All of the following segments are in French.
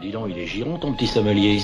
Dis donc, il est giron ton petit sommelier.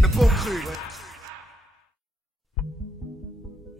Le bon cru.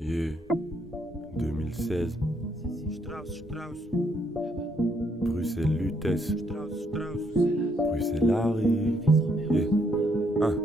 Yeah. 2016. Bruxelles Lutèce. Bruxelles arrive. Yeah. Hein.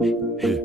Yeah.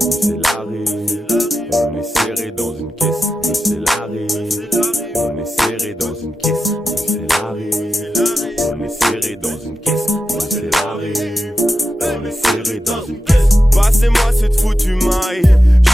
Bruxelles arrive. On est serré dans une caisse. Bruxelles arrive.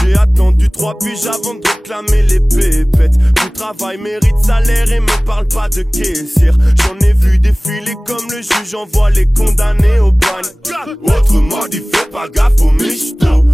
J'ai attendu trois piges avant de réclamer les pépettes. Tout travail mérite salaire et me parle pas de caissière. J'en ai vu défiler comme le juge envoie les condamnés au bagne. Autrement dit, fais pas gaffe aux michtos.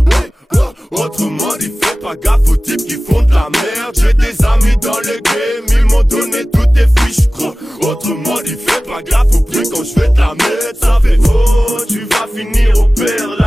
Autrement dit, fais pas gaffe aux types qui font de la merde. J'ai des amis dans le game, ils m'ont donné toutes tes fiches, gros. Autrement dit, fais pas gaffe au prix quand je vais te la mettre. Ça fait oh, tu vas finir au père.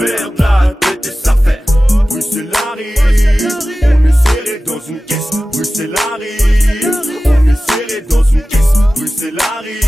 Perdre la tête et ça fait Bruxelles arrive. On est serré dans une caisse. Bruxelles arrive. On est serré dans une caisse. Bruxelles arrive.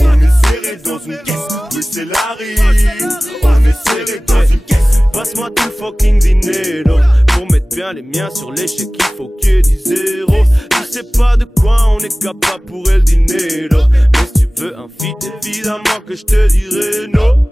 On est serré dans une caisse. Bruxelles arrive. On est serré dans une caisse. Passe-moi tout fucking dinero Pour mettre bien les miens sur l'échec il faut qu'il y ait zéro Tu sais pas de quoi on est capable pour el dinero Mais si tu veux un feat évidemment que je te dirai non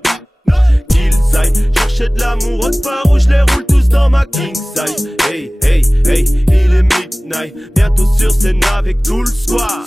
aillent chercher de l'amour autre part où je les roule tous dans ma king size. Hey, hey, hey, il est midnight, bientôt sur scène avec tout le squad.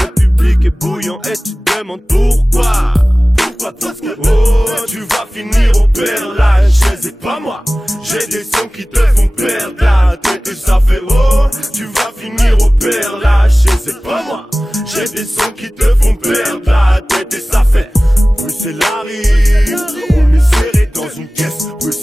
Le public est bouillant et tu te demandes pourquoi. Pourquoi parce que oh, tu vas finir au perlage, c'est pas moi. J'ai des sons qui te font perdre la tête et ça fait oh, tu vas finir au perlage, c'est pas moi. J'ai des sons qui te font perdre la tête et ça fait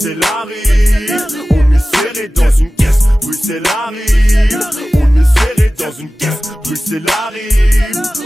Bruxelles on est serré dans une caisse. Bruxelles on est serré dans une caisse. Bruxelles arrive,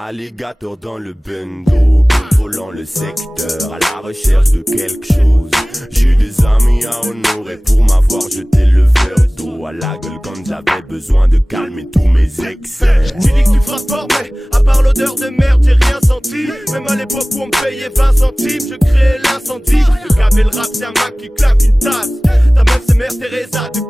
Alligator dans le bendo, contrôlant le secteur, à la recherche de quelque chose. J'ai des amis à honorer pour m'avoir jeté le verre d'eau à la gueule quand j'avais besoin de calmer tous mes excès. Tu dis que tu feras sport, mais à part l'odeur de merde, j'ai rien senti. Même à l'époque où on me payait 20 centimes, je créais l'incendie. Le et le rap, c'est un Mac qui claque une tasse. Ta meuf, c'est Mère Teresa de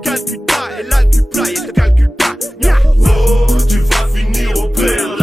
Calcutta, elle a du plat et te calcule pas. Oh, tu vas finir au c'est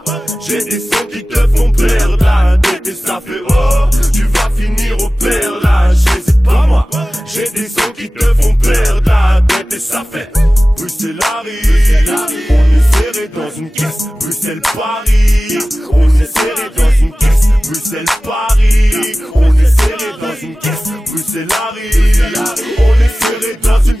J'ai des sons qui te font perdre la tête et ça fait oh, tu vas finir au perlage, c'est pas moi. J'ai des sons qui te font perdre la tête et ça fait Bruxelles arrive, on est serré dans une caisse. Bruxelles Paris, on est serré dans une caisse. Bruxelles Paris, on est serré dans une caisse. Bruxelles arrive, on est. Serré dans une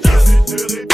caisse.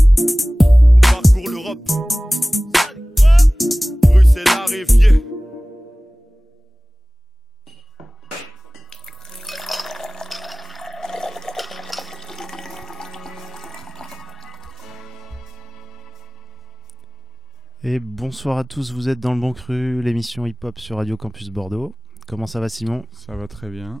Et bonsoir à tous, vous êtes dans le Bon Cru, l'émission hip-hop sur Radio Campus Bordeaux. Comment ça va Simon? Ça va très bien.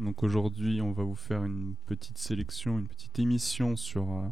Donc aujourd'hui, on va vous faire une petite sélection, une petite émission sur euh,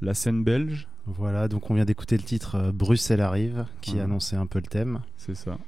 la scène belge. Voilà, donc on vient d'écouter le titre euh, Bruxelles arrive, qui annonçait un peu le thème. C'est ça.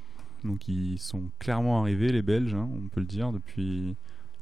Donc ils sont clairement arrivés, les Belges, hein, on peut le dire, depuis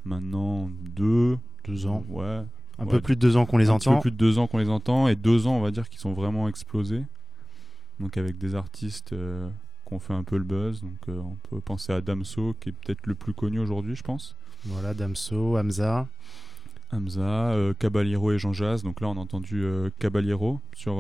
maintenant deux, Deux ans. ouais, Un Ouais, peu plus de deux ans qu'on les un entend. peu plus de deux ans qu'on les entend, et deux ans, on va dire, qu'ils sont vraiment explosés. Donc avec des artistes euh, qui ont fait un peu le buzz. Donc euh, on peut penser à Damso, qui est peut-être le plus connu aujourd'hui, je pense. Voilà, Damso, Hamza. Hamza, euh, Caballero et Jean Jazz. Donc là, on a entendu euh, Caballero sur,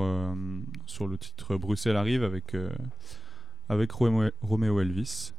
sur le titre Bruxelles arrive avec, avec Roméo Elvis.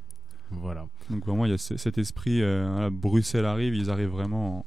Voilà. Donc vraiment, il y a ce- cet esprit, Bruxelles arrive, ils arrivent vraiment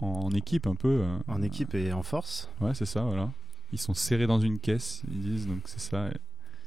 en, en équipe un peu. En équipe et en force. Ouais, c'est ça, voilà. Ils sont serrés dans une caisse, ils disent, donc c'est ça.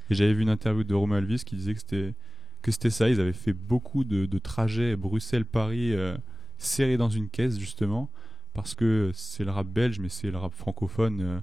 Et j'avais vu une interview de Romain Elvis qui disait que c'était que c'était ça. Ils avaient fait beaucoup de, de trajets Bruxelles-Paris. euh, serré dans une caisse justement parce que c'est le rap belge, mais c'est le rap francophone euh,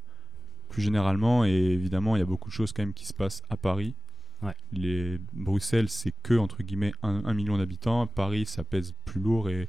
plus généralement. Et évidemment, il y a beaucoup de choses quand même qui se passent à Paris. Ouais. Les Bruxelles, c'est que entre guillemets un, un million d'habitants. Paris, ça pèse plus lourd et,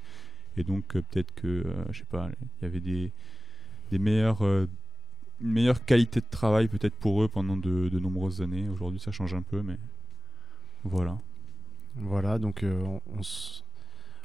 et donc euh, peut-être que je sais pas, il y avait des des meilleures euh, une meilleure qualité de travail peut-être pour eux pendant de, de nombreuses années. Aujourd'hui, ça change un peu, mais voilà. Voilà, donc euh,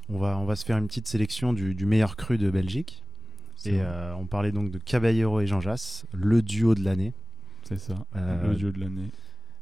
on, va, on va se faire une petite sélection du, du meilleur cru de Belgique. Et euh, on parlait donc de Caballero et Jean Jass, le duo de l'année. c'est ça. euh, le dieu de l'année.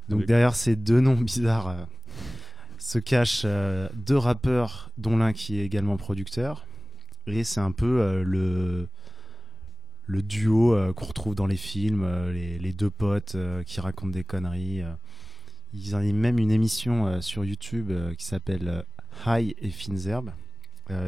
Donc Avec- derrière ces deux noms bizarres se cachent deux rappeurs, dont l'un qui est également producteur. Et c'est un peu le, le duo euh, qu'on retrouve dans les films, euh, les, les deux potes euh, qui racontent des conneries. Ils ont même une émission sur YouTube qui s'appelle High et Fines Herbes,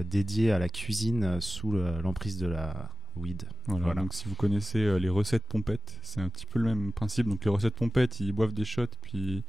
dédiée à la cuisine sous le- l'emprise de la weed. Voilà, Voilà. Donc si vous connaissez les recettes pompettes, c'est un petit peu le même principe. Donc les recettes pompettes, ils boivent des shots puis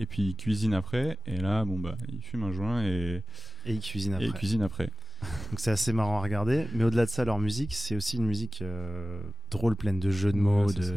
et puis ils cuisinent après. Et là, bon bah, ils fument un joint et, Et ils cuisinent et après. ils cuisinent après. Donc c'est assez marrant à regarder. Mais au-delà de ça, leur musique, c'est aussi une musique euh, drôle, pleine de jeux de mots, Ouais, de ça.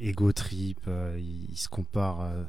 ego trip. euh, ils, ils se comparent euh,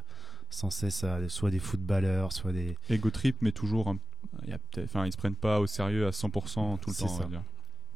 sans cesse à soit des footballeurs, soit des. Ego trip, mais toujours, enfin, ils se prennent pas au sérieux à 100% tout le temps. on va ça. dire.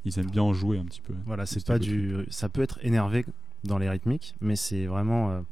Ils aiment bien en jouer un petit peu. Voilà, c'est pas du. Ça peut être énervé dans les rythmiques, mais c'est vraiment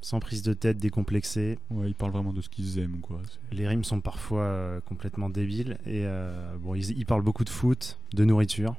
sans prise de tête, décomplexé. Ouais, ils parlent vraiment de ce qu'ils aiment, quoi. Les rimes sont parfois euh, complètement débiles et euh, bon, ils, ils parlent beaucoup de foot, de nourriture,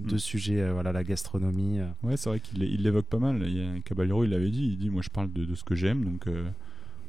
de Mm. sujets, euh, voilà, la gastronomie. Ouais, c'est vrai qu'il l'é- il l'évoque pas mal. Il y a un Caballero, il l'avait dit. Il dit, moi, je parle de, de ce que j'aime. Donc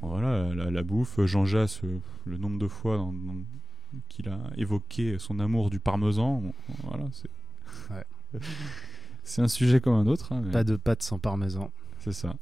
voilà, la, la bouffe. Jean Jass, le nombre de fois qu'il a évoqué son amour du parmesan. bon, voilà, c'est. Ouais. c'est un sujet comme un autre. hein, mais Pas de pâtes sans parmesan. C'est ça.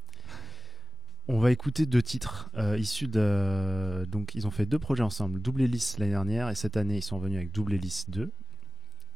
On va écouter deux titres euh, issus de. Donc, ils ont fait deux projets ensemble. Double Hélice l'année dernière et cette année, ils sont venus avec Double Hélice 2.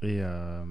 Et euh,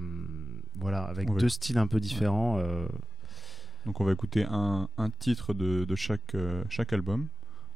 voilà, avec deux styles un peu différents. euh, Donc on va écouter un, un titre de, de chaque, chaque album.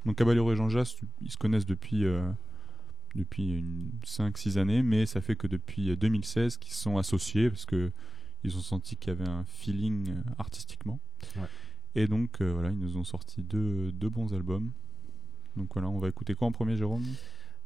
Donc Caballero et Jean Jass, ils se connaissent depuis, depuis 5-6 années, mais ça fait que depuis 2016 qu'ils se sont associés parce que ils ont senti qu'il y avait un feeling artistiquement. Ouais. Et donc euh, voilà, ils nous ont sorti deux, deux bons albums. Donc voilà, on va écouter quoi en premier, Jérôme?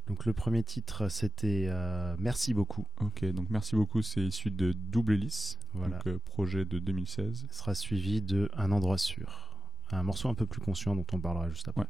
Donc, le premier titre, c'était euh, Merci beaucoup. Ok, donc merci beaucoup, c'est issu de Double Hélice, Voilà. donc euh, projet de 2016. sera suivi de Un endroit sûr. Un morceau un peu plus conscient dont on parlera juste après.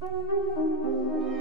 Ouais.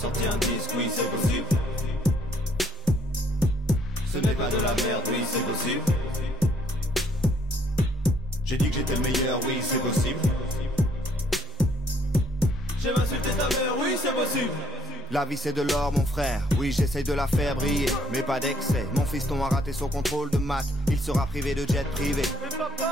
Sorti un disque, oui c'est possible. Ce n'est pas de la merde, oui c'est possible. J'ai dit que j'étais le meilleur, oui c'est possible. J'ai insulté ta mère, oui c'est possible. La vie c'est de l'or mon frère, oui j'essaye de la faire briller, mais pas d'excès. Mon fiston a raté son contrôle de maths, il sera privé de jet privé.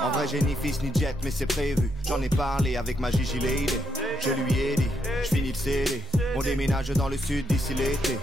En vrai j'ai ni fils ni jet mais c'est prévu, j'en ai parlé avec ma Gigi Lady. Je lui ai dit, je finis le CD, on déménage dans le sud d'ici l'été.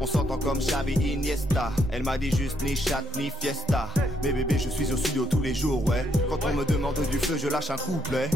On s'entend comme Xavi Iniesta Elle m'a dit juste ni chat ni fiesta Mais bébé je suis au studio tous les jours ouais Quand on me demande du feu je lâche un couplet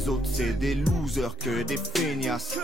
Les autres c'est des losers que des feignasses.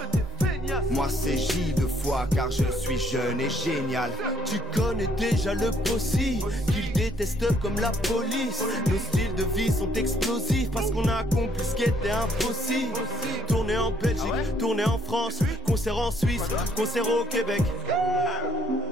Moi c'est J de foi car je suis jeune et génial. Tu connais déjà le possi Qu'ils détestent comme la police. Nos styles de vie sont explosifs Parce qu'on a accompli ce qui était impossible. Tourner en Belgique, tourner en France Concert en Suisse, concert au Québec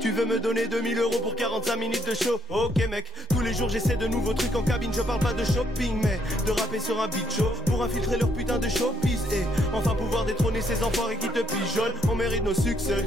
tu veux me donner 2000 euros pour 45 minutes de show? Ok mec, tous les jours j'essaie de nouveaux trucs en cabine. Je parle pas de shopping mais de rapper sur un beat Pour infiltrer leur putain de showbiz Et enfin pouvoir détrôner ces enfoirés qui te pigeonnent On mérite nos succès.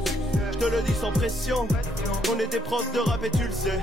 Je te le dis sans pression. On des profs de rap et tu le sais.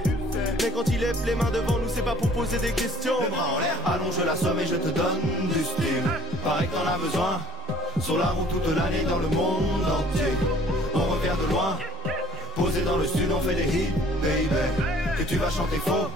Mais quand il lève les mains devant nous c'est pas pour poser des questions. Les bras en l'air, allonge la somme et je te donne du style. Pareil que t'en as besoin. Sur la route toute l'année dans le monde entier. On revient de loin Posé dans le sud on fait des hits baby. Que tu vas chanter faux.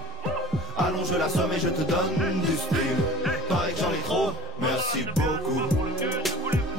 Allonge la somme et je te donne du style. Pareil que j'en ai trop. Merci beaucoup.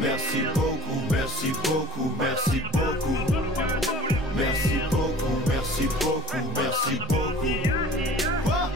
Merci beaucoup, merci beaucoup, merci beaucoup. Merci beaucoup, merci beaucoup, merci beaucoup. Quoi?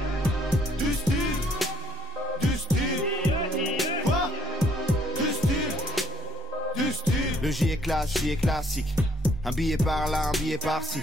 Du style, du style. Quoi? Du style, du style. Le J est classe, J est classique. Un billet par là, un billet par-ci.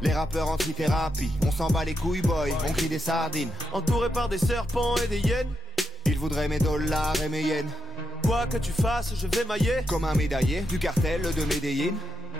Les rappeurs en thérapie, on s'en bat les couilles boy, on crie des sardines. Entouré par des serpents et des hyènes. Ils voudraient mes dollars et mes yens. Quoi que tu fasses, je vais mailler. Comme un médaillé du cartel de Medellin.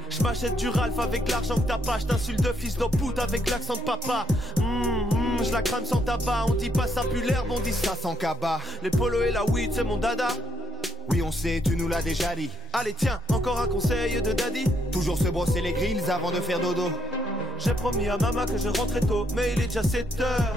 Je m'achète du Ralph avec l'argent que t'as pas. Je t'insulte de fils de pute avec l'accent de papa. Hum, je la crame sans tabac. On dit pas ça pue l'herbe, on dit ça. Ça sans cabas. Les polos et la weed, c'est mon dada. Oui, on sait, tu nous l'as déjà dit. Allez, tiens, encore un conseil de daddy. Toujours se brosser les grilles avant de faire dodo. J'ai promis à maman que je rentrais tôt, mais il est déjà 7 heures.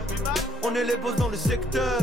On est les boss dans le secteur.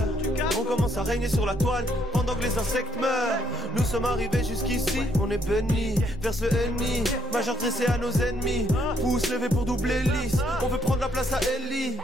On commence à régner sur la toile pendant que les insectes meurent. Nous sommes arrivés jusqu'ici, on est bénis. Verse le ennemi, majeur dressé à nos ennemis. Pouce levé pour doubler lisse. On veut prendre la place à Ellie.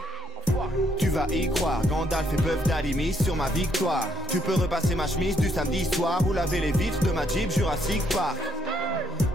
Tu vas y croire, Gandalf et Buff Daddy sur ma victoire. Tu peux repasser ma chemise du samedi soir ou laver les vitres de ma Jeep Jurassic Park.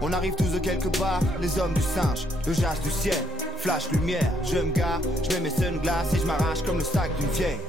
On arrive tous de quelque part, les hommes du singe, le jazz du ciel, flash lumière, je me gare, je mets mes sunglasses et je m'arrache comme le sac d'une vieille.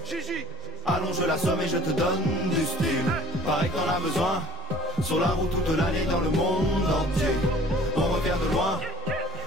Allons, je l'assomme et je te donne du style. Pareil que t'en as besoin, sur la route toute l'année dans le monde entier. On revient de loin,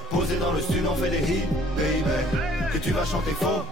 posé dans le sud, on fait des hits, baby. Que tu vas chanter faux.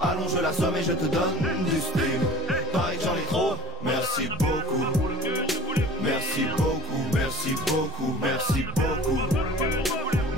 Allons, je l'assomme et je te donne du style. Pareil que j'en ai trop, merci beaucoup. Merci beaucoup, merci beaucoup, merci beaucoup.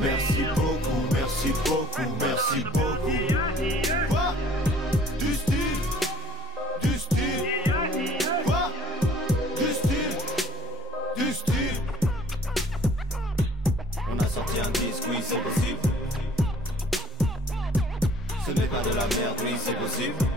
Merci beaucoup, merci beaucoup, merci beaucoup. Oui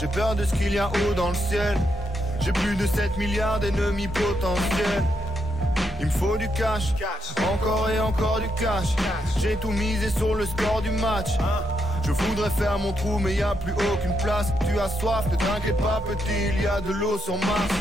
j'ai peur de ce qu'il y a haut dans le ciel. J'ai plus de 7 milliards d'ennemis potentiels. Il me faut du cash, encore et encore du cash. J'ai tout misé sur le score du match. Je voudrais faire mon trou, mais y a plus aucune place. Tu as soif, ne t'inquiète pas, petit, il y a de l'eau sur Mars.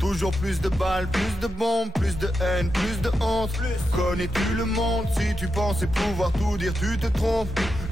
Toujours plus de balles, plus de bombes, plus de haine, plus de honte. Connais-tu le monde? Si tu pensais pouvoir tout dire, tu te trompes.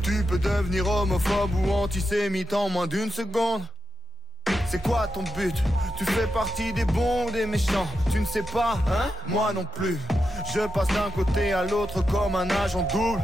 Tu peux devenir homophobe ou antisémite en moins d'une seconde? C'est quoi ton but? Tu fais partie des bons ou des méchants? Tu ne sais pas, hein? Moi non plus. Je passe d'un côté à l'autre comme un agent double.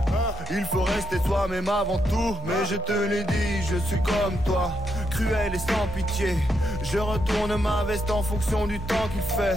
Il faut rester soi-même avant tout. Mais je te l'ai dit, je suis comme toi. Cruel et sans pitié. Je retourne ma veste en fonction du temps qu'il fait.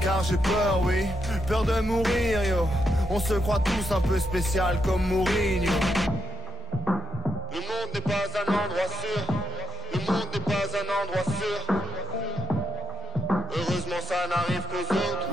Car j'ai peur, oui. Peur de mourir, yo. On se croit tous un peu spécial comme Mourinho. Le monde n'est pas un endroit sûr. Le monde n'est pas un endroit sûr. Heureusement ça n'arrive qu'aux autres.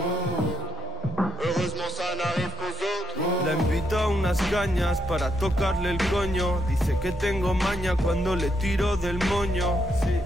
Heureusement ça n'arrive qu'aux autres. La invito a unas cañas para tocarle el coño. Dice que tengo maña cuando le tiro del moño. Sí,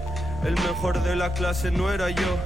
el mejor de la clase no era yo.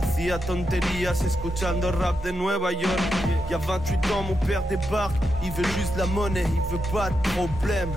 Hacía tonterías escuchando rap de Nueva York. Y a 28 ans, mon père débarque. Il veut juste la monnaie, il veut pas de problème.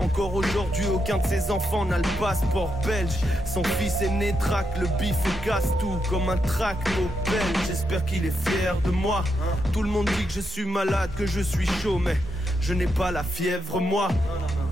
Encore aujourd'hui, aucun de ses enfants n'a le passeport belge. Son fils est né traque le bif et casse tout comme un tracto belge. J'espère qu'il est fier de moi. Tout le monde dit que je suis malade, que je suis chaud, mais je n'ai pas la fièvre, moi.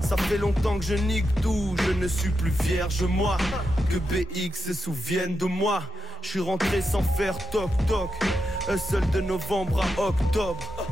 Ça fait longtemps que je nique tout, je ne suis plus vierge, moi. Que BX se souvienne de moi. Je suis rentré sans faire toc toc. Un seul de novembre à octobre.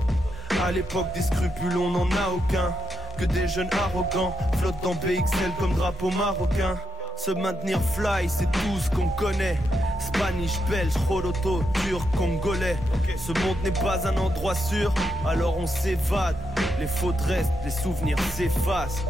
À l'époque des scrupules, on n'en a aucun. Que des jeunes arrogants flottent dans BXL comme drapeau marocain. Se maintenir fly, c'est tout ce qu'on connaît. Spanish, belge, roloto, turc, congolais. Ce monde n'est pas un endroit sûr, alors on s'évade. Les fautes restent, les souvenirs s'effacent.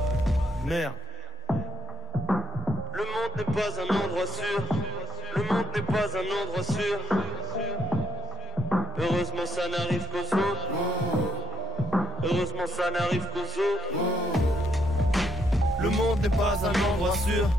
Merde. Le monde n'est pas un endroit sûr. Le monde n'est pas un endroit sûr. Heureusement ça n'arrive qu'aux autres. Heureusement ça n'arrive qu'aux autres. Le monde n'est pas un endroit sûr.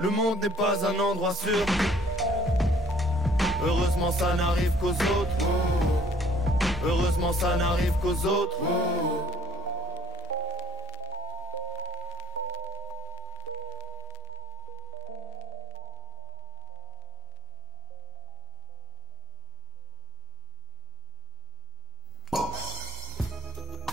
Le monde n'est pas un endroit sûr. Heureusement ça n'arrive qu'aux autres. Heureusement ça n'arrive qu'aux autres.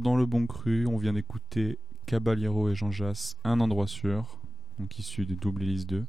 Dans le bon cru. On vient d'écouter Caballero et Jean Jass, Un endroit sûr, donc issu des Double Hélice 2.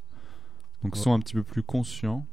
Donc, Ouais. sont un petit peu plus conscients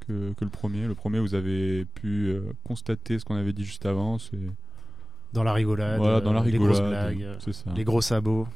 que, que le premier. Le premier, vous avez pu euh, constater ce qu'on avait dit juste avant. C'est Dans la rigolade, voilà, dans la euh, les grosses blagues, gros sabots.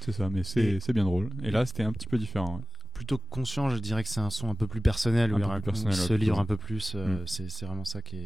C'est ça, mais c'est Et- c'est bien drôle. Et là, c'était un petit peu différent. ouais. Plutôt conscient, je dirais que c'est un son un peu plus personnel, où Un il raconte- plus personnel, se livre un peu plus. euh, Mm. c'est, vraiment ça qui est,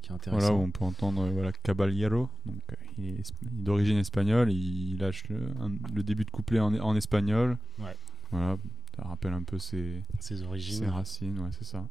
qui est Voilà, intéressant. où on peut entendre euh, voilà, Caballero. Donc, euh, il est, il d'origine espagnole. Il lâche le, un- le début de couplet en, en espagnol. Ouais. Voilà, ça rappelle un peu ses, Ses origines. ses racines. Ouais, c'est ça.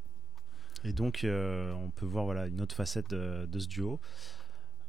Et donc, euh, on peut voir voilà, une autre facette de, de ce duo.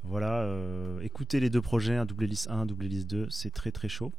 Voilà, euh, écoutez les deux projets, un double hélice 1, double hélice 2, c'est très très chaud.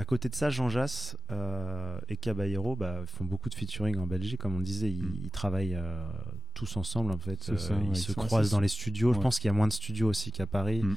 À côté de ça, Jean Jass euh, et Caballero bah, font beaucoup de featuring en Belgique, comme on disait, ils, Mm. ils travaillent euh, tous ensemble en fait. Euh, ça, ouais, ils ils se croisent dans les studios. Je pense qu'il y a moins de studios aussi qu'à Paris. Mm.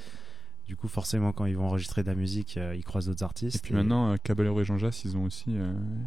Du coup, forcément, quand ils vont enregistrer de la musique, euh, ils croisent d'autres artistes. Et puis maintenant, Caballero et Jean Jass, ils ont aussi.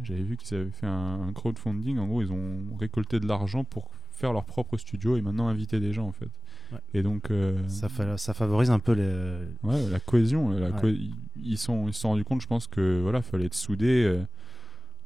J'avais vu qu'ils avaient fait un, un crowdfunding. En gros, ils ont récolté de l'argent pour faire leur propre studio et maintenant inviter des gens en fait. Ouais. Et donc. euh, ça, fa- ça favorise un peu les, Ouais, la cohésion. La co- Ils sont, ils se sont rendus compte, je pense que voilà, fallait être soudés. euh,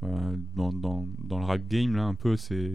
euh, dans, dans, dans le rap game, là, un peu, c'est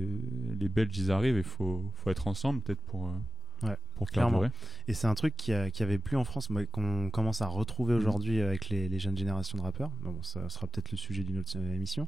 les Belges, ils arrivent, il faut, faut être ensemble, peut-être pour, euh, Ouais, pour clairement. Et c'est un truc qui, a- qui avait plus en France, mais qu'on commence à retrouver Mhm. aujourd'hui avec les, les jeunes générations de rappeurs. Bon, ça sera peut-être le sujet d'une autre euh, émission.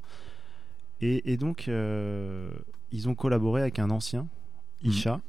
Et, et donc, euh, ils ont collaboré avec un ancien, Mhm. Isha,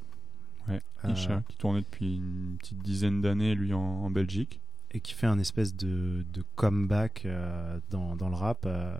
Ouais, Euh, Isha, qui tournait depuis une petite dizaine d'années, lui, en, en Belgique. et qui fait un espèce de, de comeback euh, dans, dans le rap, euh,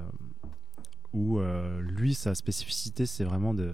où lui, sa spécificité, c'est vraiment de...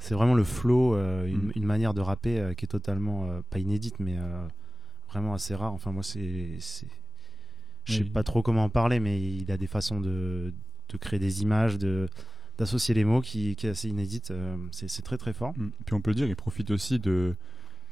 C'est vraiment le flow, euh, une, une manière de rapper euh, qui est totalement, euh, pas inédite, mais vraiment assez rare. Enfin, moi, c'est. c'est- Je sais Oui. pas trop comment en parler, mais il a des façons de, de créer des images, de d'associer les mots qui, qui est assez inédite. euh, c'est très très fort. Mm. Puis on peut le dire, il profite aussi de.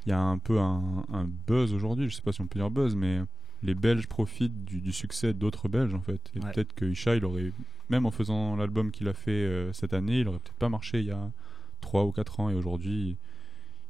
Il y a un peu un, un buzz aujourd'hui, je sais pas si on peut dire buzz, mais les Belges profitent du, du succès d'autres Belges en fait. Et Ouais. peut-être que Isha, il aurait, même en faisant l'album qu'il a fait euh, cette année, il aurait peut-être pas marché il y a 3 ou 4 ans. Et aujourd'hui,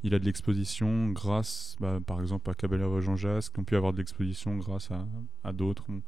il a de l'exposition grâce, bah, par exemple, à Caballero et Jean Jass, qui ont pu avoir de l'exposition grâce à, à d'autres. On-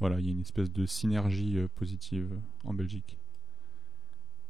Voilà, il y a une espèce de synergie euh, positive en Belgique.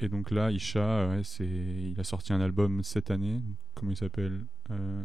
Et donc là, Isha, ouais, c'est, il a sorti un album cette année. Comment il s'appelle Euh,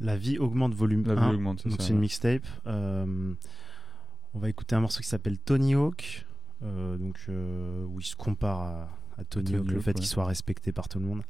La vie augmente volume La vie 1. augmente, c'est Donc ça. c'est une mixtape. Euh, on va écouter un morceau qui s'appelle Tony Hawk, euh, donc où il se compare à, à Tony, Tony Hawk, le fait ouais. qu'il soit respecté par tout le monde.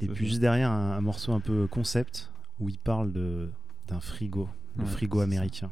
Et C'est puis juste derrière un, un morceau un peu concept où il parle de d'un frigo, le frigo ça. américain,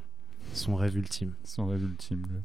son rêve ultime. Son rêve ultime. le-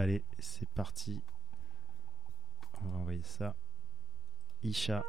Allez, c'est parti. On va envoyer ça. Isha.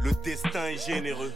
Le destin est généreux.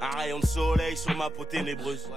Un rayon de soleil sur ma peau ténébreuse.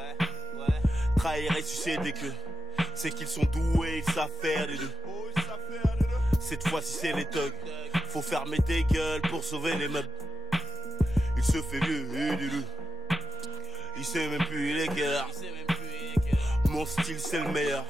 Trahir et sucer des queues. C'est qu'ils sont doués, ils savent faire les deux. Cette fois-ci, c'est les thugs. Faut fermer tes gueules pour sauver les meubles. Il se fait vieux et. Il sait même plus les guerres. Mon style, c'est le meilleur.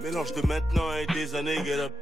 Mélange de maintenant et des années get up.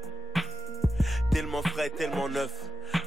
Tellement frais, tellement neuf.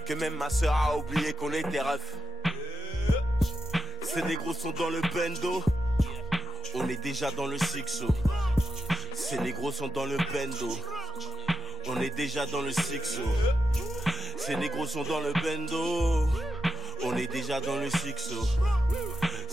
Que même ma soeur a oublié qu'on était ref. Ces négros sont dans le bendo. On est déjà dans le sixo. Ces négros sont dans le bendo. On est déjà dans le six Ces négros sont dans le bendo. On est déjà dans le six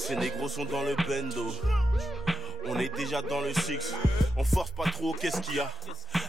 Ces négros sont dans le bendo. On est déjà dans le six. On force pas trop, qu'est-ce qu'il y a?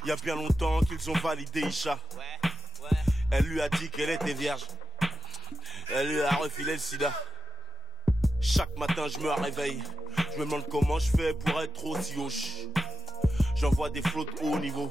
Il y a bien longtemps qu'ils ont validé Isha. Elle lui a dit qu'elle était vierge. Elle lui a refilé le sida. Chaque matin, je me réveille. Je me demande comment je fais pour être aussi hoche. J'envoie des flots haut niveau.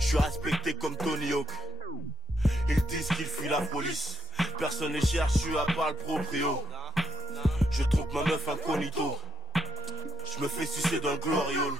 Je suis respecté comme Tony Hawk. Ils disent qu'ils fuient la police. Personne ne cherche, je suis à part le proprio. Je trouve ma meuf incognito. Je me fais sucer dans le gloriole.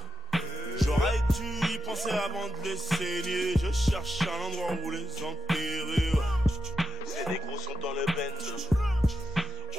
J'aurais dû y penser avant de les saigner. Je cherche un endroit où les enterrer. Ces négros sont dans le bench.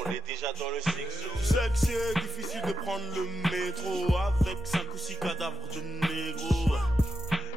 On est déjà dans le six. Je sais que c'est difficile de prendre le métro avec 5 ou 6 cadavres de négros.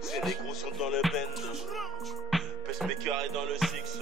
Ces négros sont dans le bench. Pacemaker est dans le six.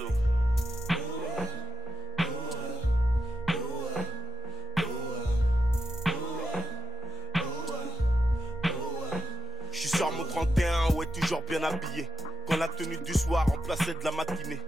Je suis sur mon 31, ouais, toujours bien habillé. Quand la tenue du soir remplaçait de la matinée.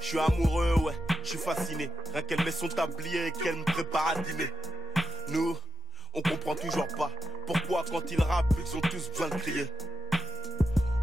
Je suis amoureux, ouais, je suis fasciné. Rien qu'elle met son tablier et qu'elle me prépare à dîner. Nous, on comprend toujours pas pourquoi quand ils rappent, ils ont tous besoin de crier.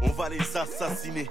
On va les assassiner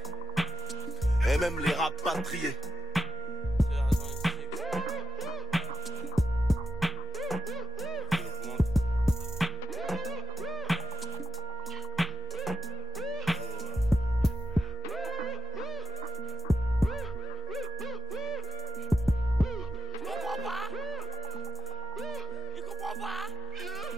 et même les rapatrier.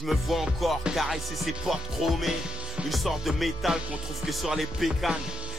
Je me vois encore caresser ses portes chromées. Une sorte de métal qu'on trouve que sur les pécanes.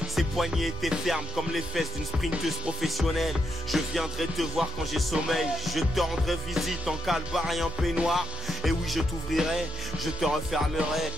Ses poignets étaient fermes comme les fesses d'une sprinteuse professionnelle. Je viendrai te voir quand j'ai sommeil. Je te rendrai visite en calbar et en peignoir. Et oui, je t'ouvrirai, je te refermerai.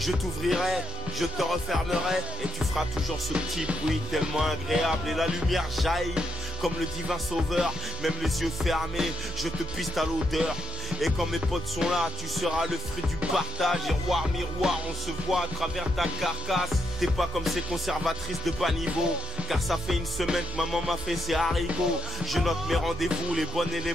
Je t'ouvrirai, je te refermerai. Et tu feras toujours ce petit bruit tellement agréable. Et la lumière jaillit comme le divin sauveur. Même les yeux fermés, je te piste à l'odeur. Et quand mes potes sont là, tu seras le fruit du partage. Miroir, miroir, on se voit à travers ta carcasse. T'es pas comme ces conservatrices de bas niveau. Car ça fait une semaine que maman m'a fait ses haricots. Je note mes rendez-vous, les bonnes et les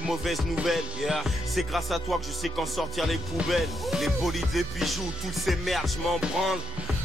mauvaises nouvelles. Yeah. C'est grâce à toi que je sais qu'en sortir les poubelles. Les bolides, les bijoux, toutes ces merdes, je m'en branle.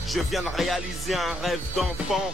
Je viens de réaliser un rêve d'enfant.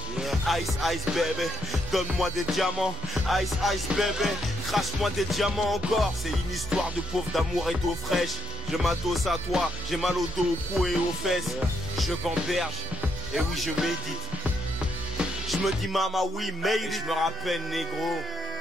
Ice, ice, baby. Donne-moi des diamants. Ice, ice, baby. Crache-moi des diamants encore. C'est une histoire de pauvre d'amour et d'eau fraîche. Je m'adosse à toi. J'ai mal au dos, au cou et aux fesses. Je gamberge. Et oui, je médite. Je me dis, maman, oui, mais Je me rappelle, négro,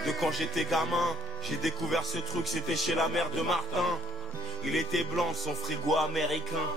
de quand j'étais gamin. J'ai découvert ce truc, c'était chez la mère de Martin. Il était blanc, son frigo américain.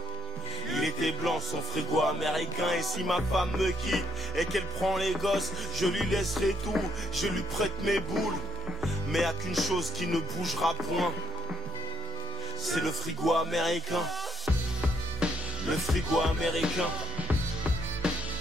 Il était blanc, son frigo américain. Et si ma femme me quitte et qu'elle prend les gosses, je lui laisserai tout, je lui prête mes boules. Mais à qu'une chose qui ne bougera point, c'est le frigo américain. Le frigo américain.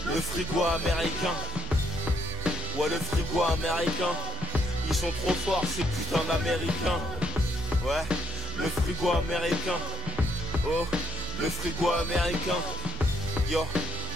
Le frigo américain. Ouais, le frigo américain. Ils sont trop forts, ces putains d'américains. Ouais, le frigo américain. Oh. Le frigo américain, yo,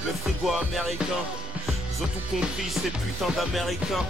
le frigo américain. Ils ont tout compris, ces putains d'américains.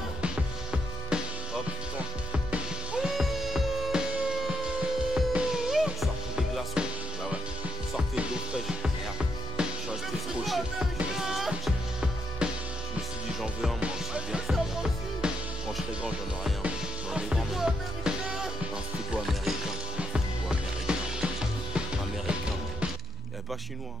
Pas chinois.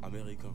américain.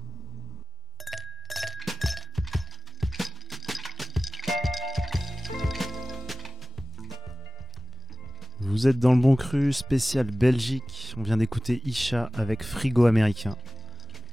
Vous êtes dans le bon cru spécial Belgique. On vient d'écouter Isha avec Frigo américain.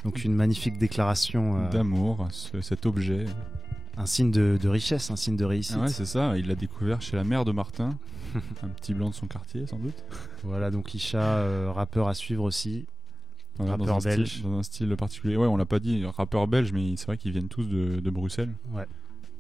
Donc une magnifique déclaration, euh, D'amour, ce- cet objet. un signe de, de richesse, un signe de réussite. Ah ouais, c'est ça, il l'a découvert chez la mère de Martin, un petit blanc de son quartier sans doute. voilà, donc Isha, euh, rappeur à suivre aussi. Voilà, dans, Rappeur un style, belge. dans un style particulier. Ouais, on l'a pas dit, rappeur belge, mais c'est vrai qu'ils viennent tous de, de Bruxelles. Ouais.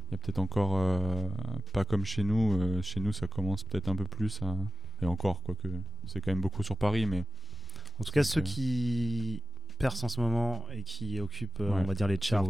Il y a peut-être encore, euh, pas comme chez nous, euh, chez nous ça commence peut-être un peu plus à... Et encore, quoique c'est quand même beaucoup sur Paris, mais En tout cas, ceux euh, qui percent en ce moment et qui occupent, euh, Ouais, on va dire, les charts,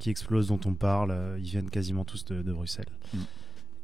qui explosent, dont on parle, ils viennent quasiment tous de, de Bruxelles. Mm.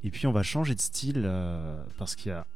Et puis, on va changer de style parce qu'il y a.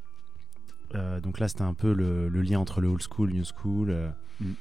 euh, donc là, c'était un peu le, le lien entre le old school, new school. euh, Mm.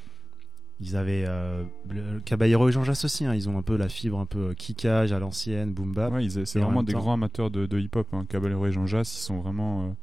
Ils avaient euh, le Caballero et Jean Jass aussi. hein, ils ont un peu la fibre un peu kickage à l'ancienne, boom bap. Ouais, c'est vraiment des temps- grands amateurs de, de hip-hop. Hein. Caballero et Jean Jass, ils sont vraiment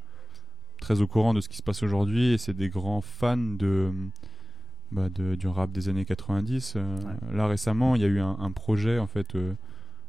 très au courant de ce qui se passe aujourd'hui et c'est des grands fans de, bah, de- du rap des années 90. Euh, Là récemment, il y a eu un, un projet en fait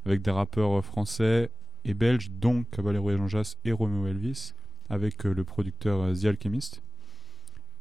avec des rappeurs français et belges, dont Caballero et Jean Jass et Romeo Elvis, avec euh, le producteur euh, The Alchemist.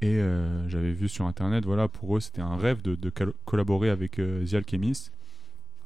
Et euh, j'avais vu sur internet, voilà, pour eux c'était un rêve de, de col- collaborer avec euh, The Alchemist,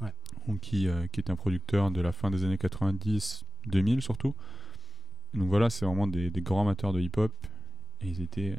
Ouais. qui, euh, qui est un producteur de la fin des années 90, 2000 surtout. Donc voilà, c'est vraiment des, des grands amateurs de hip-hop et ils étaient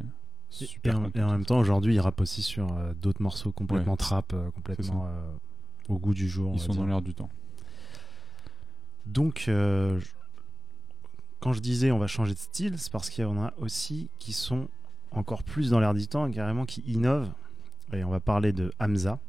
super. et, en, contents. et en même temps, aujourd'hui, ils rappent aussi sur d'autres morceaux complètement Ouais, trap, complètement au goût du jour. ils sont dire. dans l'air du temps. Donc, quand je disais on va changer de style, c'est parce qu'il y en a aussi qui sont encore plus dans l'air du temps, carrément qui innovent. Et on va parler de Hamza.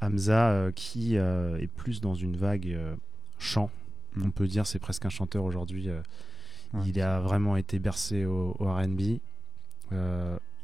Hamza euh, qui euh, est plus dans une vague euh, chant. Mm. On peut dire c'est presque un chanteur aujourd'hui. Ouais. Il a vraiment été bercé au, au R&B.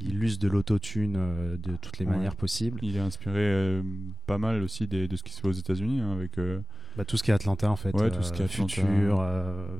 Il use de l'autotune euh, de toutes les Ouais. manières possibles. Il est inspiré euh, pas mal aussi des- de ce qui se fait aux États-Unis hein, avec euh, Bah, tout ce qui est Atlanta en fait. Ouais, tout ce qui est. Future,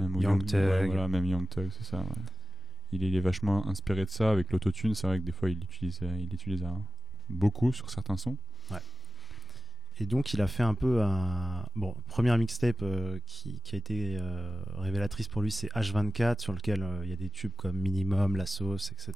même Young ouais, voilà, même Young c'est ça. ouais. Il, est, il est vachement inspiré de ça avec l'autotune. C'est vrai que des fois il utilise, euh, il utilise euh, beaucoup sur certains sons. Et donc il a fait un peu un bon première mixtape euh, qui, qui a été euh, révélatrice pour lui, c'est H24 sur lequel euh, il y a des tubes comme Minimum, La Sauce, etc.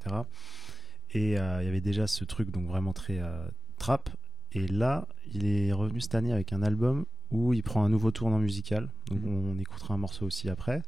Et euh, il y avait déjà ce truc donc vraiment très euh, trap. Et là, il est revenu cette année avec un album où il prend un nouveau tournant musical. Donc Mhm. on écoutera un morceau aussi après.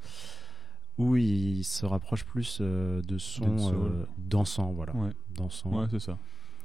Où il se rapproche plus euh, de son euh, dansant, voilà. Ouais. Dansant. Ouais, c'est ça.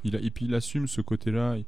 Il a, et puis il assume ce côté-là. Il,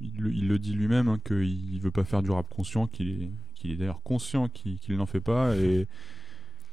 il le- il le dit lui-même hein, qu'il veut pas faire du rap conscient, qu'il est, qu'il est d'ailleurs conscient qu'il qu'il n'en fait pas et,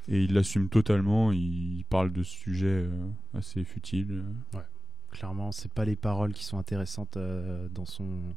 et il l'assume totalement. Il, parle de sujets euh, assez futiles. Clairement, c'est pas les paroles qui sont intéressantes euh, dans son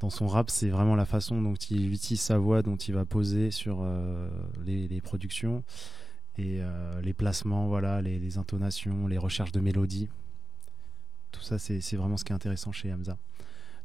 dans son rap, c'est vraiment la façon dont il utilise sa voix, dont il va poser sur euh, les, productions et les placements, voilà, les, intonations, les recherches de mélodies. Tout ça, c'est vraiment ce qui est intéressant chez Hamza.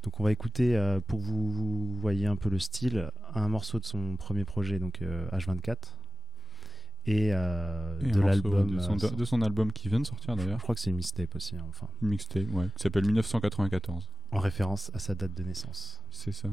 Donc, on va écouter pour vous, vous voyez un peu le style, un morceau de son premier projet, donc euh, H24, et, euh, Et de l'album. de son, euh, de son album qui vient de sortir je d'ailleurs, crois que c'est une mixtape aussi, hein, enfin, une mixtape, ouais, qui s'appelle 1994. en référence à sa date de naissance. C'est ça.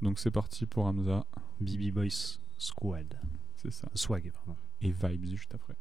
Donc c'est parti pour Hamza, BB Boys Squad. c'est ça. Swag, pardon. Et Vibes juste après.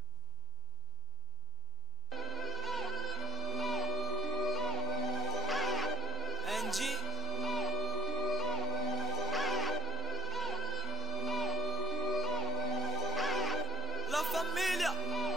Familia.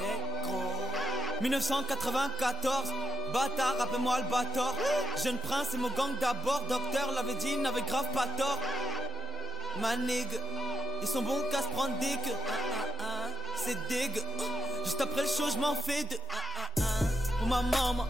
Negro. 1994. Bâtard, appelle-moi le bâtard. Jeune prince et mon gang d'abord. Docteur l'avait dit, n'avait grave pas tort. Ma nigga. Ils sont bons qu'à se prendre ah, ah. C'est dégue. Juste après le show, je m'en fais de. Pour ma maman.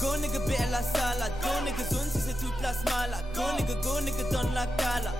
Go nigga, bé la salade. Go nigga, zone si c'est toute la smala. Go nigga, go nigga, donne la cala.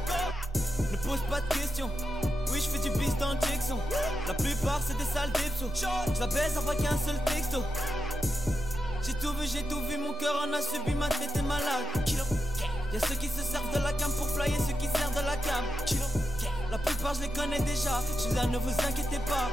Ne pose pas de questions. Dans. La plupart, c'est des sales dipsos. Je la baise après qu'un seul texto. J'ai tout vu, j'ai tout vu, mon cœur en a subi, ma tête est malade. Y'a ceux qui se servent de la cam pour flyer, ceux qui servent de la cam. La plupart, je les connais déjà. Je suis là, ne vous inquiétez pas.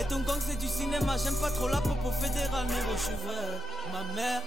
Et ton gang c'est du cinéma, j'aime pas trop la popo fédérale, négro, je suis vrai. Ma mère,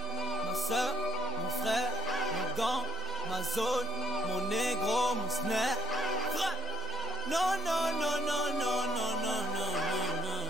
ma soeur, mon frère, mon gang, ma zone, mon négro, mon snare. Non, non, non, non, non, non, non, non, non, non.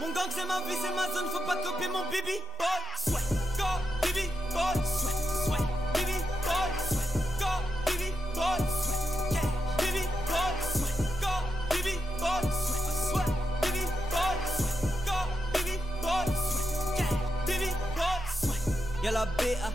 Mon gang c'est ma vie, c'est ma zone, faut pas copier mon bibi boy. Sweat, go, bibi boy, sweat, sweat, bibi boy, sweat, go, bibi boy, sweat, yeah, bibi boy, sweat, go, bibi boy, sweat, sweat, bibi boy, sweat, go, bibi boy, sweat, yeah, bibi boy, sweat. Y'a la BA,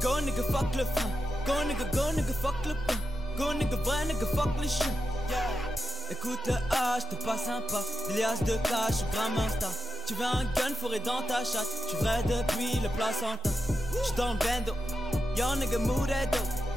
go nigga fuck le frein, go nigga, go nigga fuck le pain, go nigga vrai nigga fuck le chien, yeah. Écoute le A, j'te pas sympa, liasses de cash, gramme Insta. Tu veux un gun fourré dans ta chatte, tu vrai depuis le placenta. J'suis dans le bando, yo nigga move that.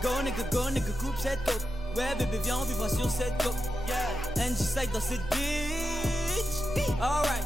Go nigga, go nigga, coupe cette coke. Ouais bébé viens on sur cette coke. Yeah, NG side dans cette bitch. Alright,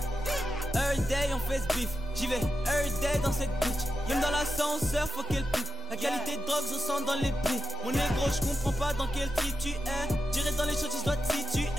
every day on fait ce beef. J'y vais, every day dans cette bitch. Même dans l'ascenseur, faut qu'elle pique. La qualité de drogue se sent dans les plis. Mon négro, je comprends pas dans quel tri tu es. J'irai dans les choses, je dois te situer.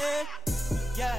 Yeah.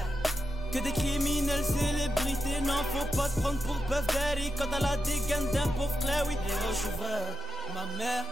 Que des criminels célébrités, non, faut pas te prendre pour Puff Daddy. Quand t'as la dégaine d'un pauvre clé, oui. Négro, vrai. Ma mère,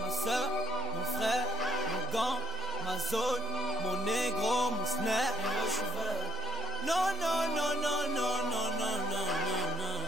ma soeur, mon frère, mon gant, ma zone, mon négro, mon snare. Négro, vrai. Non, non, non, non, non, non, non, non, non, non.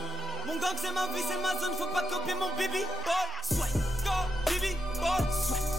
Mon gang c'est ma vie, c'est ma zone, faut pas copier mon bibi boy. Sweat, go, bibi boy. Sweat,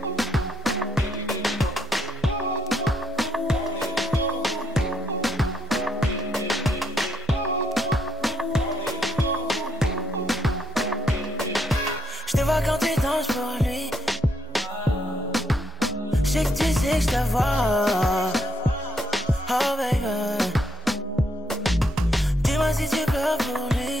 Si tu pleures pour lui.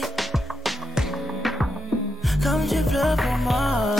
Comme tu pleures pour moi.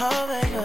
Oh baby.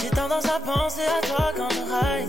J'ai tendance à penser à toi quand je ride.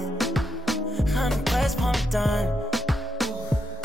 Rien ne presse, prends le time.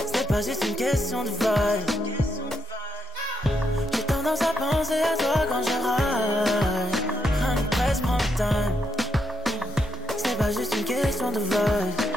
Ce n'est pas juste une question de vibe. J'ai tendance à penser à toi quand je ride. Rien ne presse, prends le time. Ce n'est pas juste une question de vibe.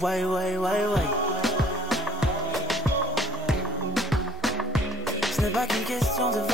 Ouais, ouais, ouais, ouais. Ce n'est pas qu'une question de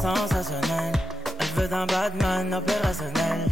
Je fais ça sensationnel. Elle veut d'un Batman opérationnel.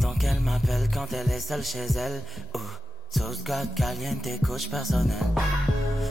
Donc elle m'appelle quand elle est seule chez elle. Oh, sauce God caliente, coach personnel.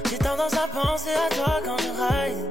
J'ai tendance à penser à toi quand je ride.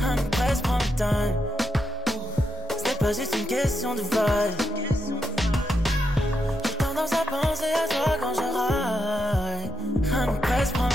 Rien ne presse, prends. Ce n'est pas juste une question de vibe. J'ai tendance à penser à toi quand je ride. Rien ne presse, prends.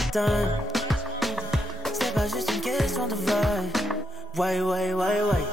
Ce n'est pas juste une question de vibe. Ouais, ouais, ouais, ouais.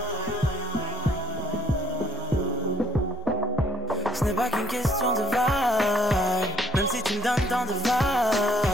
Ce n'est pas qu'une question de vibe. Même si tu me donnes tant de vibe.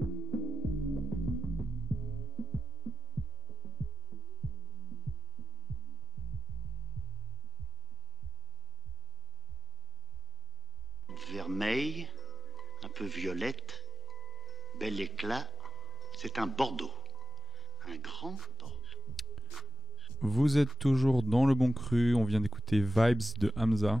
Vous êtes toujours dans le bon cru. On vient d'écouter Vibes de Hamza.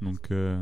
Donc, euh,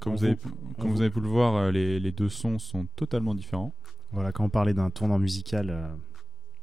comme, vous avez, comme vous pu le voir, euh, les, les deux sons sont totalement différents. Voilà, quand on parlait d'un tournant musical, euh,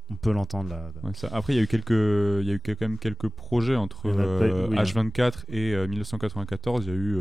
on peut l'entendre là. Ouais, ça- Après, il y a eu quelques, il y a eu quand même quelques projets entre Il y en a pas- euh, oui, il y en a- H24 et euh, 1994. Il y a eu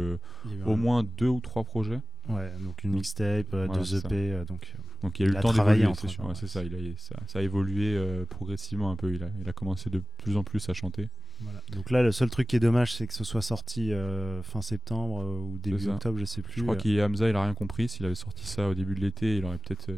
y au moins deux ou trois projets. Ouais, donc une mixtape, euh, Voilà, deux EP, ça. euh, donc. euh, Donc il y a eu le temps d'évoluer, c'est sûr. Ouais, c'est ça, il a, ça, ça a évolué euh, progressivement un peu. Il a, il a commencé de plus en plus à chanter. Voilà. Donc là, le seul truc qui est dommage, c'est que ce soit sorti euh, fin septembre euh, ou début octobre, je sais plus. Je crois euh. qu'il Hamza, il a rien compris. S'il avait sorti ça au début de l'été, il aurait peut-être,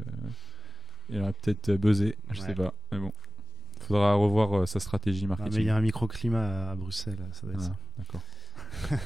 il aurait peut-être euh, buzzé. Je Ouais. sais pas. Mais bon, faudra revoir sa stratégie Ah, marketing. mais il y a un microclimat à, à Bruxelles, ça doit être Ah, ça. D'accord.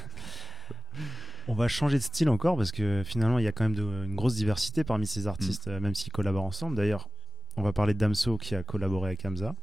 On va changer de style encore parce que finalement il y a quand même de- une grosse diversité parmi ces artistes, Mm. euh, même s'ils collaborent ensemble. D'ailleurs, on va parler de Damso qui a collaboré avec Hamza.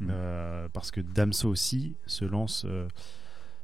Mm. Euh, parce que Damso aussi se lance euh,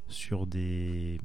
sur des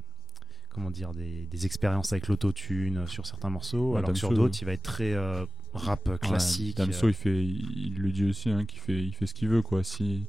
comment dire des, des expériences avec l'autotune sur certains morceaux, Ouais, alors que sur d'autres il va être très euh, rap classique. Ouais, Damso, il fait, il, il le dit aussi, hein, qu'il fait, il fait ce qu'il veut, quoi. Si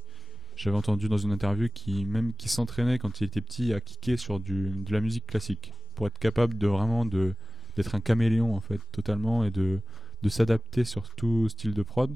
j'avais entendu dans une interview qui, même qui s'entraînait quand il était petit à kicker sur du, de la musique classique. Pour être capable de vraiment de d'être un caméléon en fait totalement et de de s'adapter sur tout style de prod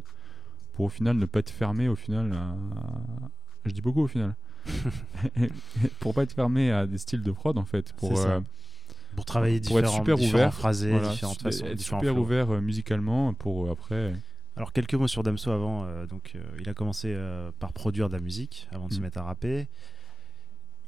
pour au final ne pas être fermé au final à... je dis beaucoup au final. Pour pas être fermé à des styles de prod en fait pour euh, pour travailler pour être différents, super différents ouvert phrasés, voilà, différentes façons, être différents super ouvert euh, musicalement pour après Alors quelques mots sur Damso avant. euh, donc euh, il a commencé euh, par produire de la musique avant de se Mm. mettre à rapper.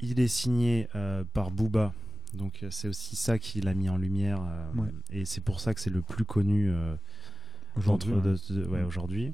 Il est signé par Booba. Donc c'est aussi ça qui l'a mis en lumière Ouais. et c'est pour ça que c'est le plus connu Aujourd'hui, ouais. ouais.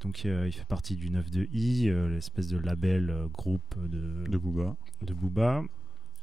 Donc il fait partie du 9 de I, l'espèce de label groupe de, de Booba de Booba.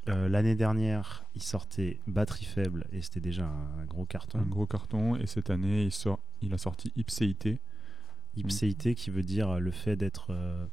Euh, L'année dernière, il sortait Batterie faible et c'était déjà un, un gros carton. un gros carton et cette année il sort il a sorti Ipséité Ipséité qui veut dire le fait d'être euh,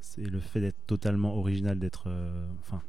c'est le fait d'être totalement original d'être euh, enfin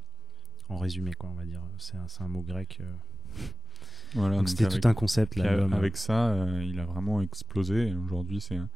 en résumé quoi on va dire c'est un, mot grec euh. voilà donc c'était avec- tout un concept puis l'album avec ça euh, il a vraiment explosé et aujourd'hui c'est un,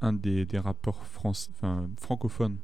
un des, des rappeurs France, francophones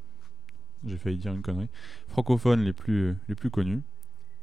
j'ai failli dire une connerie francophones les plus les plus connus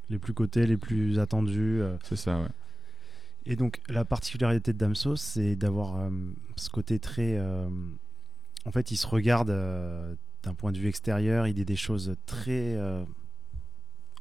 les plus cotés les plus attendus euh. c'est ça ouais et donc la particularité de Damso c'est d'avoir euh, ce côté très euh, en fait il se regarde d'un point de vue extérieur il dit des choses très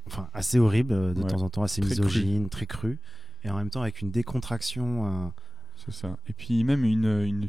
enfin assez horribles de Ouais. temps en temps assez Très cru. misogynes très crues et en même temps avec une décontraction C'est ça. Et puis même une, une,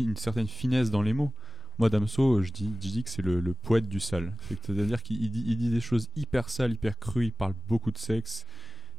une certaine finesse dans les mots. Moi, Damso, je dis, je dis que c'est le, poète du sale. C'est- C'est-à-dire qu'il il dit, des choses hyper sales, hyper crues, il parle beaucoup de sexe.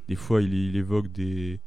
Des fois, il, évoque des,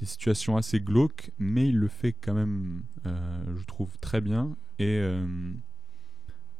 des situations assez glauques, mais il le fait quand même, euh, je trouve, très bien. Et euh,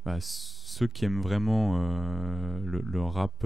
bah, ceux qui aiment vraiment euh, le, rap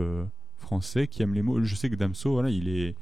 français, qui aiment les mots, je sais que Damso, voilà, il est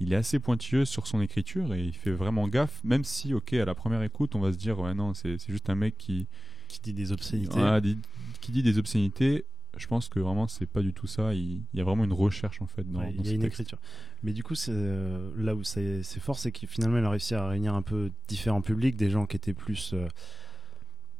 il est assez pointilleux sur son écriture et il fait vraiment gaffe, même si, ok, à la première écoute, on va se dire, ouais, non, c'est juste un mec qui, qui dit des obscénités dit- qui dit des obscénités. Je pense que vraiment, c'est pas du tout ça. Il, il y a vraiment une recherche en fait dans, Ouais, dans il y a une texte. écriture. Mais du coup, c'est euh, là où c'est fort, c'est que finalement, il a réussi à réunir un peu différents publics, des gens qui étaient plus euh,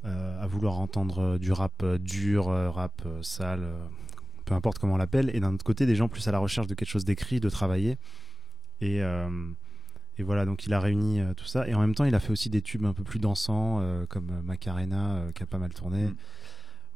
euh, à vouloir entendre du rap dur, rap sale, peu importe comment on l'appelle, et d'un autre côté, des gens plus à la recherche de quelque chose d'écrit, de travailler. Et, euh, et voilà, donc il a réuni euh, tout ça. Et en même temps, il a fait aussi des tubes un peu plus dansants, euh, comme euh, Macarena, qui a pas mal tourné. Mm.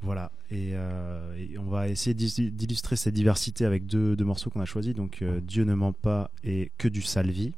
Voilà, et, euh, et on va essayer d'illustrer cette diversité avec deux, deux morceaux qu'on a choisis. Donc, euh, Dieu ne ment pas et Que du salvi.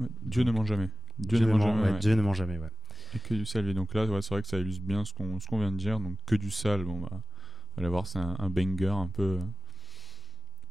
Ouais, Dieu ne ment jamais. Dieu, Dieu, ne ment jamais. ouais, ouais. Dieu ne ment jamais, ouais. Et que du sale. Et donc là, c'est vrai que ça illustre bien ce qu'on vient de dire. Donc que du sale, bon bah, vous allez voir, c'est un, un banger un peu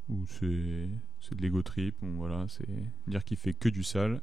où c'est c'est de l'ego trip. Bon voilà, c'est dire qu'il fait que du sale.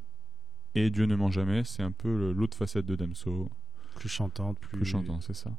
Et Dieu ne ment jamais, c'est un peu l'autre facette de Damso, Plus chantante, plus, plus chantant, c'est ça.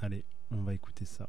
Allez, on va écouter ça.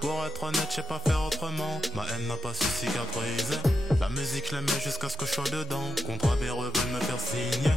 Pour être honnête, je sais pas faire autrement. Ma haine n'a pas su cicatriser. La musique, je l'aimais jusqu'à ce que je sois dedans. Véreux veulent me faire signer.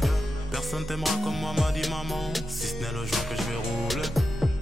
Personne t'aimera comme moi m'a dit maman. Si ce n'est le joint que je vais rouler.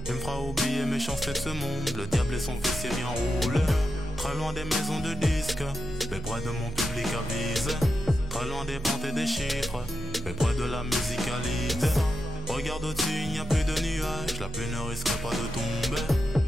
Il me fera oublier mes chances de ce monde. Le diable et son fils bien roulé Très loin des maisons de disques Mais près de mon public avise. Très loin des ventes et des chiffres Mais près de la musicalité Regarde au-dessus, il n'y a plus de nuages. La pluie ne risque pas de tomber.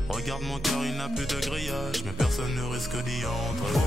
Regarde mon cœur, il n'a plus de grillage. Mais personne ne risque d'y entrer.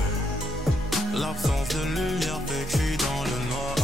L'absence de lumière fait que je suis dans le noir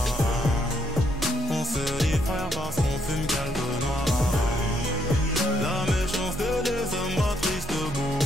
se dit frère parce qu'on fume quelques noirs La méchanceté des hommes m'attriste beaucoup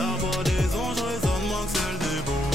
La voix des anges résonne moins que celle des beaux.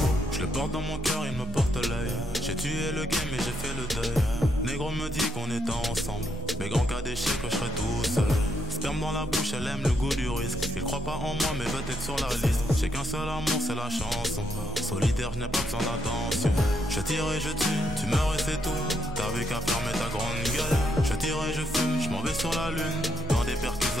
Je le porte dans mon cœur, il me porte l'œil. J'ai tué le et j'ai fait le deuil. Négro me dit qu'on est ensemble. Mais grand cas d'échec je serai tout seul. Sperme dans la bouche, elle aime le goût du risque. Il croit pas en moi mais veut être sur la liste. J'ai qu'un seul amour, c'est la chanson. Solitaire, je n'ai pas besoin d'attention. Je tire et je tue, tu meurs et c'est tout. T'avais qu'à fermer ta grande gueule. Je tire et je fume, je m'en vais sur la lune. Dans des perquises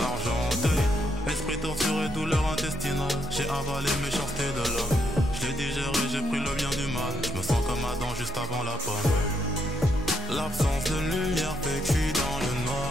argentées. Esprit torturé, douleur intestinale. J'ai avalé méchanceté de l'homme. Je l'ai digéré, avant la L'absence de lumière suis dans le noir.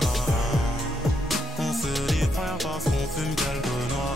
On se dit frère parce qu'on fume quelques noirs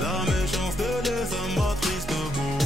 La méchanceté des hommes m'attriste beaucoup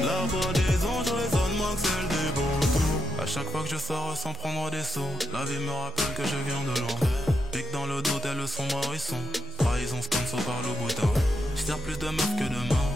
La voix des anges résonne moins que celle des beaux. À chaque fois que je sors sans prendre des sauts La vie me rappelle que je viens de loin. Pique dans le dos tel le son Morisson. Trahison sponsor par le bouton. Je plus de meufs que de morts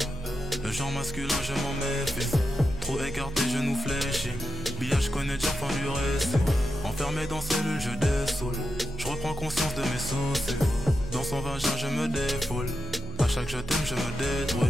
Le genre masculin je m'en méfie Trop écarté, genoux fléchis. Billage connais déjà fin du récit. Enfermé dans cellule, je dessoule Je reprends conscience de mes soucis. Dans son vagin, je me défoule. À chaque je t'aime, je me détruis.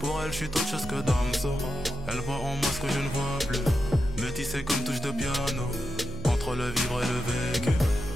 Pour elle, je suis autre chose que Damso. Elle voit en moi ce que je ne vois plus. Métissé comme touche de piano. Entre le vivre et le vécu.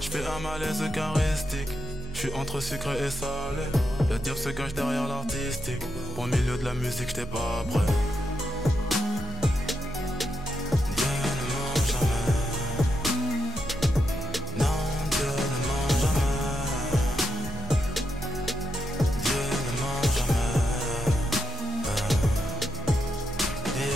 Je fais un malaise charistique je suis entre sucré et salé. Le diable se cache derrière l'artistique. Au milieu de la musique, j'étais pas prêt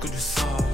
que du sale,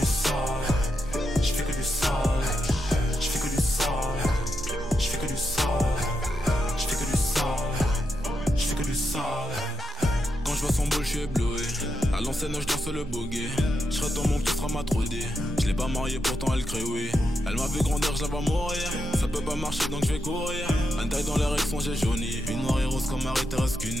Je danse le bogey. Je serai ton mon tu seras ma 3D. Je l'ai pas mariée, pourtant elle crée, oui. Elle m'a vu grandir, je la vois mourir. Ça peut pas marcher, donc je vais courir. Un taille dans les réactions, j'ai jauni. Une noire et rose comme Marie-Thérèse Cuny.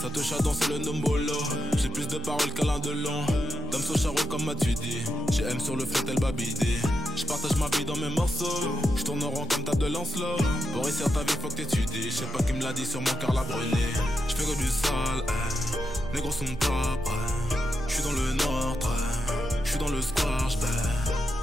Ça touche à danser le nombolo. J'ai plus de paroles qu'Alain Delon. Dame so charo comme Matuidi. J'ai M sur le fait, elle va bider. Je partage ma vie dans mes morceaux. Je tourne en rond comme table de Lancelot. Pour réussir ta vie, faut que t'étudies. Je sais pas qui me l'a dit sur mon cœur, la brûlé. Je fais que du sale. Les gros sont pas le squash, ben.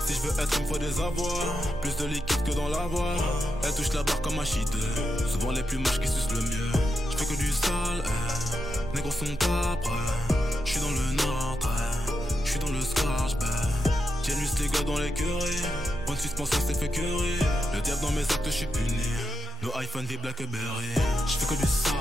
Si je veux être, me faut des avoirs. Plus de liquide que dans la voie. Elle touche la barre comme un shit. Souvent les plus moches qui sucent le mieux. Je fais que du sale, eh. Négros sont pas prêts. Je suis dans le nord, Je suis dans le squash, ben. Janus les gars dans l'écurie. Point de suspension, c'est fait curry. Le diable dans mes actes, je suis puni. No iPhone, des Blackberry. Je fais que du sale.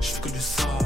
Je fais que du sale.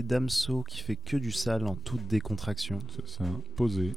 Damso qui fait que du sale en toute décontraction. C'est ça, posé.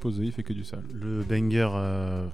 Posé, il fait que du sale. Le banger, euh,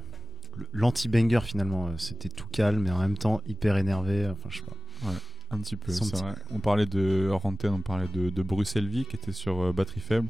l'anti-banger finalement, euh, c'était tout calme mais en même temps hyper énervé. Enfin, je sais pas. Ouais, un petit peu, Son c'est petit- vrai. On parlait de hors antenne, on parlait de, de Bruxelles Vie qui était sur euh, batterie faible,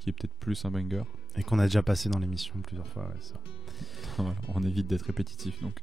qui est peut-être plus un banger. Et qu'on a déjà passé dans l'émission plusieurs fois. ouais, ça. Voilà, on évite d'être répétitif donc.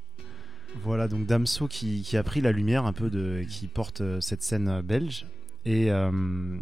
Voilà, donc Damso qui, qui a pris la lumière un peu de. qui porte euh, cette scène euh, belge. Et euh,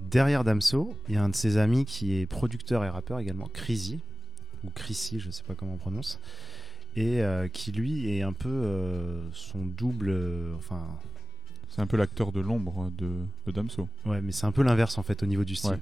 derrière Damso, il y a un de ses amis qui est producteur et rappeur également, Crazy, ou Chrissy, je sais pas comment on prononce. Et euh, qui lui est un peu euh, son double. enfin, C'est un peu l'acteur de l'ombre de, de Damso. Ouais, mais c'est un peu l'inverse en fait au niveau du style. Ouais.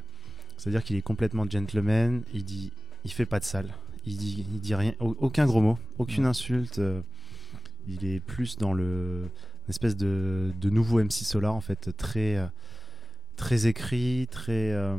C'est-à-dire qu'il est complètement gentleman, il dit il fait pas de sale. Il dit il dit rien au- aucun gros mot, aucune insulte. il est plus dans le une espèce de, de nouveau MC Solar en fait, très euh, très écrit, très euh,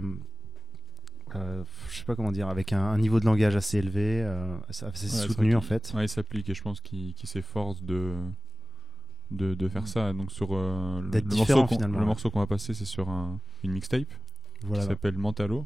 euh, je sais pas comment dire, avec un, un niveau de langage assez élevé, euh, assez Ouais, soutenu en fait. Ouais, il s'applique et je pense qu'il s'efforce de, de, de faire ça. Donc sur euh, le, D'être le différent, morceau finalement, le ouais. morceau qu'on va passer, c'est sur un, une mixtape Voilà. qui s'appelle Mentalo.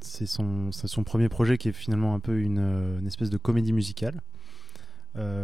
C'est son, son premier projet qui est finalement un peu une, une espèce de comédie musicale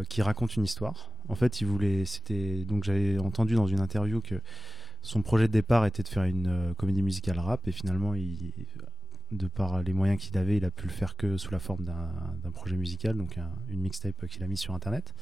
qui raconte une histoire. En fait, il voulait, c'était donc j'avais entendu dans une interview que son projet de départ était de faire une euh, comédie musicale rap et finalement, de par les moyens qu'il avait, il a pu le faire que sous la forme d'un projet musical, donc un- une mixtape qu'il a mis sur internet.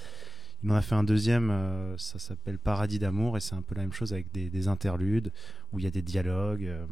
Il en a fait un deuxième, euh, ça s'appelle Paradis d'amour et c'est un peu la même chose avec des, des interludes où il y a des dialogues. euh,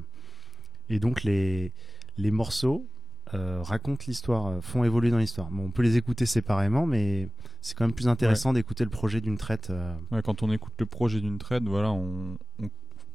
et donc les morceaux euh, racontent l'histoire, euh, font évoluer dans l'histoire. Bon, on peut les écouter séparément, mais c'est quand même plus intéressant d'écouter le projet d'une traite. euh, Ouais, quand on écoute le projet d'une traite, voilà, on, on,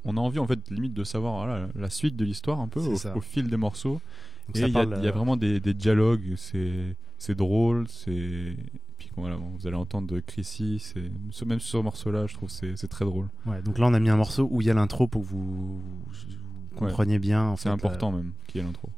on a envie en fait limite de savoir voilà, la suite de l'histoire un peu au, fil des morceaux. Donc et il y, a- parle, il y a vraiment des, des dialogues, c'est drôle, c'est et puis voilà, bon, vous allez entendre Chrissy, c'est ce- même sur ce morceau-là, je trouve que c'est très drôle. Ouais, donc là, on a mis un morceau où il y a l'intro pour que vous, vous compreniez bien. en C'est important euh, même qu'il y ait l'intro.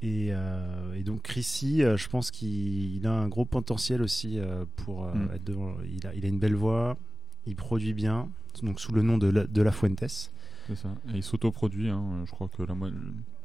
Et, euh, et donc Chrissy, euh, je pense qu'il il a un gros potentiel aussi euh, pour Mm. être devant. Il a, il a une belle voix, il produit bien, donc sous le nom de La, de la Fuentes. C'est ça. Et il s'autoproduit, hein, je crois que la,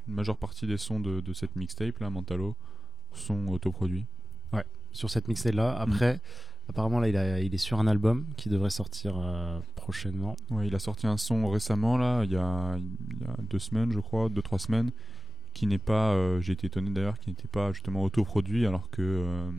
majeure partie des sons de, de cette mixtape là, Mentalo, sont autoproduits. Ouais, sur cette mixtape là. Après, apparemment là, il, a- il est sur un album qui devrait sortir euh, prochainement. Ouais, il a sorti un son récemment, là, il y a, il y a deux semaines, je crois, deux, trois semaines, qui n'est pas, euh, j'ai été étonné d'ailleurs, qui n'était pas justement autoproduit, alors que euh,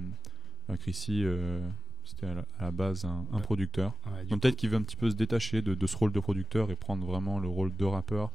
bah, Chrissy euh, C'était à, la- à la base un, producteur. Ouais, Donc peut-être qu'il veut un petit peu se détacher de, de ce rôle de producteur et prendre vraiment le rôle de rappeur.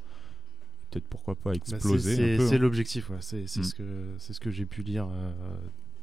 Peut-être pourquoi pas Bah, exploser peu. C'est hein. l'objectif, ouais. c'est Mm. ce que c'est ce que j'ai pu lire euh,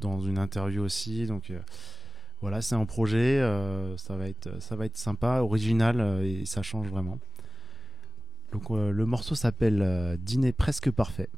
dans une interview aussi. Donc euh, voilà, c'est un projet, euh, ça va être ça va être sympa, original euh, et ça change vraiment. Donc euh, le morceau s'appelle euh, Dîner presque parfait.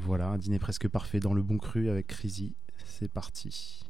Voilà, un dîner presque parfait dans le bon cru avec Crazy. C'est parti.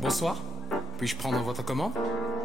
Bonsoir. Puis-je prendre votre commande?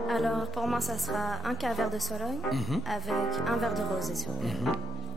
Alors, pour moi, ça sera un cas verre de Sologne Mhm. avec un verre de rosé, s'il vous plaît.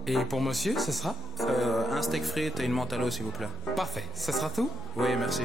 Et pour monsieur, ce sera? Euh, un steak frites et une menthe à l'eau, s'il vous plaît. Parfait. Ce sera tout? Oui, merci.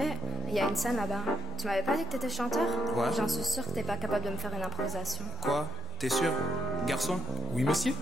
Eh, il y a une scène là-bas. Tu m'avais pas dit que t'étais chanteur? Ouais. J'en suis sûre que t'es pas capable de me faire une improvisation. Quoi? T'es sûr? Garçon? Oui, monsieur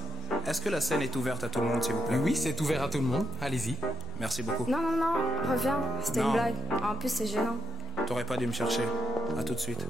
Est-ce que la scène est ouverte à tout le monde, s'il vous plaît Oui, c'est ouvert à tout le monde. Allez-y. Merci beaucoup. Non, non, non, reviens. C'était une blague. En plus, c'est gênant. T'aurais pas dû me chercher. À tout de suite.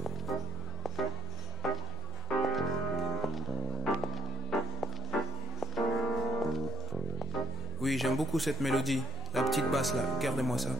Oui, j'aime beaucoup cette mélodie. La petite basse là, gardez-moi ça.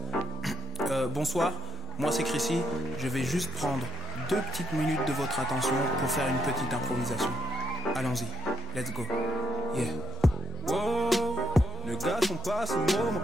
Euh, bonsoir, moi c'est Chrissy. Je vais juste prendre deux petites minutes de votre attention pour faire une petite improvisation. Allons-y, let's go. Yeah. Wow, ne gâchons pas ce moment.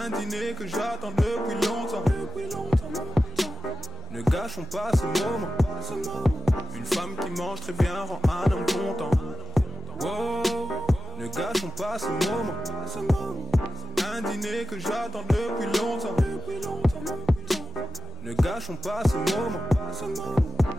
Un dîner que j'attends depuis longtemps. Ne gâchons pas ce moment. Une femme qui mange très bien rend un homme content. Wow, ne gâchons pas ce moment. Un dîner que j'attends depuis longtemps. Ne gâchons pas ce moment.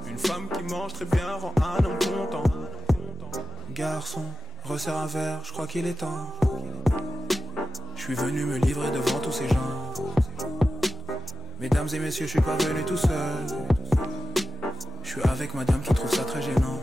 Une femme qui mange très bien rend un homme content. Garçon, resserre un verre, je crois qu'il est temps. Je suis venu me livrer devant tous ces gens. Mesdames et messieurs, je suis pas venu tout seul. Je suis avec madame qui trouve ça très gênant.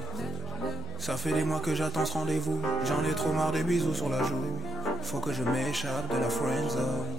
Ça fait des mois que j'attends ce rendez-vous. J'en ai trop marre des bisous sur la joue. Faut que je m'échappe de la friend zone.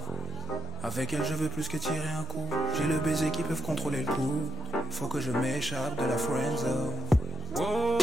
Avec elle, je veux plus que tirer un coup. J'ai le baiser qui peuvent contrôler le coup. Faut que je m'échappe de la friend zone. Wow,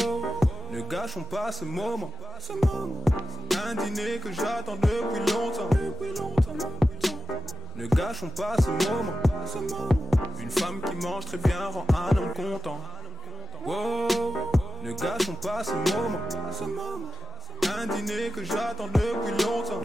ne gâchons pas ce moment. Un dîner que j'attends depuis longtemps. Ne gâchons pas ce moment. Une femme qui mange très bien rend un homme content. Wow, ne gâchons pas ce moment. Un dîner que j'attends depuis longtemps.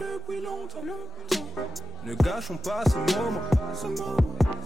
Ne gâchons pas ce moment. ce moment.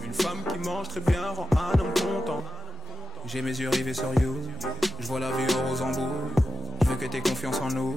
Une femme qui mange très bien rend un homme content. J'ai mes yeux rivés sur you. Je vois la vie au rose en bout. Je veux que t'aies confiance en nous.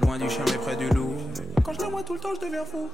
Loin du chien mais près du loup. Quand je la vois tout le temps, je deviens fou.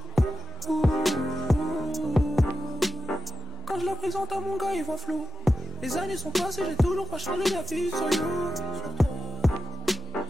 Quand je la présente à mon gars, il voit flou. Les années sont passées, j'ai toujours pas changé la vie sur you.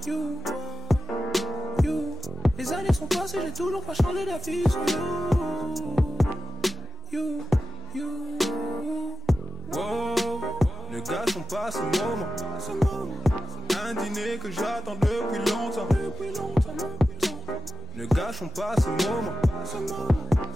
You. You. Les années sont passées, j'ai toujours pas changé la sur you. You. You. Wow, ne gâchons pas ce moment. ce moment. Un dîner que j'attends depuis longtemps. Ne gâchons pas ce moment.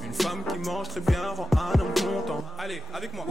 Une femme qui mange très bien rend un homme content. Allez, avec moi.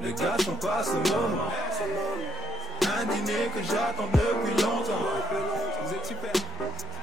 Ne gâchons pas ce moment. Un dîner que j'attends depuis longtemps. Vous êtes super.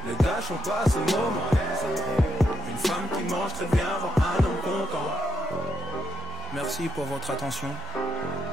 Ne gâchons pas ce moment. ce moment. Une femme qui mange très bien rend un homme content. Merci pour votre attention.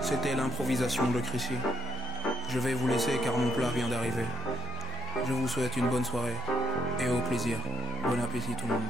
C'était l'improvisation de Chrissy. Je vais vous laisser car mon plat vient d'arriver. Je vous souhaite une bonne soirée et au plaisir. Bon appétit tout le monde.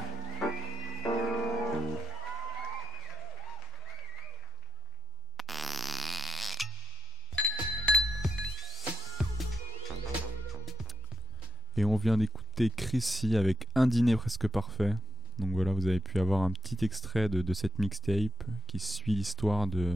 Et on vient d'écouter Chrissy avec un dîner presque parfait. Donc voilà, vous avez pu avoir un petit extrait de, de cette mixtape qui suit l'histoire de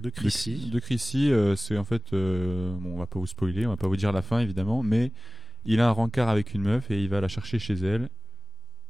De Chrissy. De, de Chrissy, euh, c'est en fait, euh, bon, on va pas vous spoiler, on va pas vous dire la fin évidemment, mais il a un rencard avec une meuf et il va la chercher chez elle.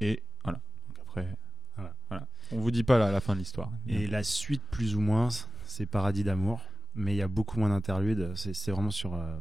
Et voilà. Donc après, Voilà. voilà. On vous dit pas la, la fin de l'histoire. Et la suite, plus ou moins, c'est Paradis d'amour. Mais il y a beaucoup moins d'interludes. C'est vraiment sur, euh,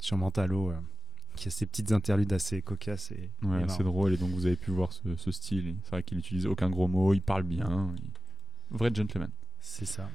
sur Mentalo qui a ces petites interludes assez cocasses. Et, Ouais, c'est drôle et donc vous avez pu voir ce, ce style. C'est vrai qu'il utilise aucun gros mot, il parle bien. il- Vrai gentleman. C'est ça.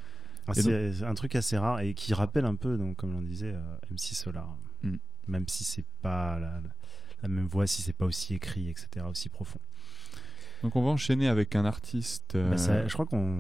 C'est un truc assez rare et qui rappelle un peu, donc, comme on disait, euh, MC Solar. Mm. Même si c'est pas la, la même voix, si c'est pas aussi écrit, etc., aussi profond. Donc on va enchaîner avec un artiste. euh, Bah, ça- je crois qu'on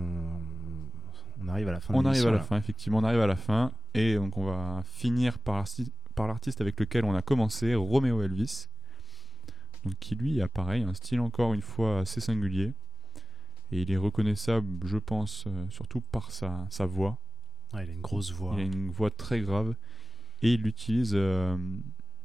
on arrive à la fin. on arrive à la là. fin, effectivement, on arrive à la fin. Et donc on va finir par par l'artiste avec lequel on a commencé, Romeo Elvis. Donc qui lui a pareil, un style encore une fois assez singulier. Et il est reconnaissable, je pense, euh, surtout par sa, sa voix. Ouais, il a une grosse voix. Il a une voix très grave. Et il l'utilise, euh,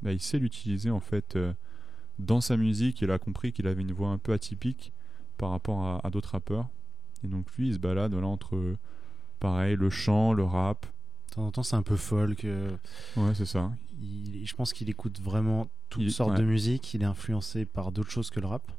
bah, il sait l'utiliser en fait euh, dans sa musique. Il a compris qu'il avait une voix un peu atypique par rapport à, à d'autres rappeurs. Et donc lui, il se balade voilà, entre, pareil, le chant, le rap. De temps en temps, c'est un peu folk. euh, Ouais, c'est ça. il- je pense qu'il écoute vraiment toutes Il- sortes ouais. de musique. Il est influencé par d'autres choses que le rap.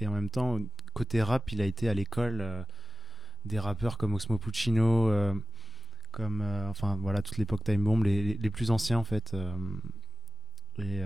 Et en même temps, côté rap, il a été à l'école euh, des rappeurs comme Osmo Puccino, euh, comme euh, enfin voilà toute l'époque Time Bomb, les, les- les plus anciens en fait. et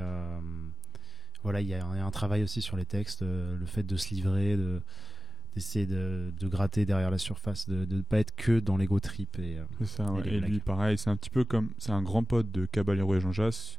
voilà, il y, a un- il y a un travail aussi sur les textes, le fait de se livrer, de d'essayer de, de gratter derrière la surface, de ne pas être que dans l'ego trip. Et, euh, C'est ça, ouais. Et, lui, pareil, c'est un petit peu comme. C'est un grand pote de Caballero et Jean Jass.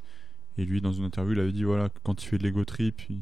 Et lui, dans une interview, il avait dit voilà, quand il fait de l'ego trip, il,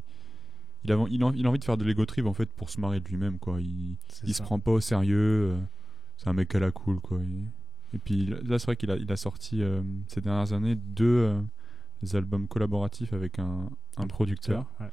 il, a, il, a, il a envie de faire de l'ego trip en fait pour se marrer de lui-même. quoi. Il, il se prend pas au sérieux. euh, c'est un mec à la cool. quoi. Et puis là, c'est vrai qu'il a, il a sorti euh, ces dernières années deux euh, albums collaboratifs avec un, un producteur. ouais.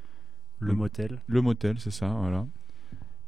Le Motel. Le Motel, c'est ça, voilà.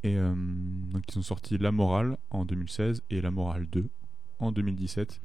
Et euh, donc ils ont sorti La Morale en 2016 et La Morale 2 en 2017.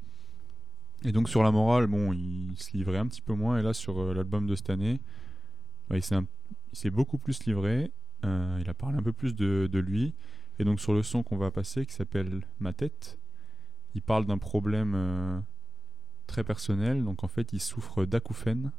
Et donc sur La Morale, bon, il se livrait un petit peu moins. Et là, sur euh, l'album de cette année, bah, il s'est un- beaucoup plus livré. Euh, il a parlé un peu plus de, de lui. Et donc sur le son qu'on va passer, qui s'appelle Ma tête, il parle d'un problème euh, très personnel. Donc en fait, il souffre d'acouphènes.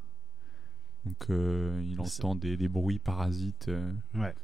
Donc il entend des, des bruits parasites. Ouais.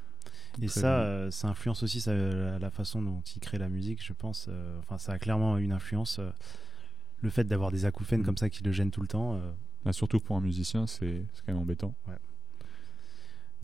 Et ça, bien. euh, ça influence aussi la, la façon dont il crée la musique, je pense. euh, Enfin, ça a clairement une influence. euh, le fait d'avoir des acouphènes Mm. comme ça qui le gênent tout le temps. euh. Bah, surtout pour un musicien, c'est quand même embêtant.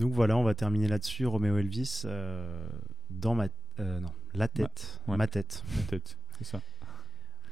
Donc voilà, on va terminer là-dessus. Romeo Elvis, euh, dans ma. euh, non, la tête. ouais. Ma tête. Ma tête, c'est ça.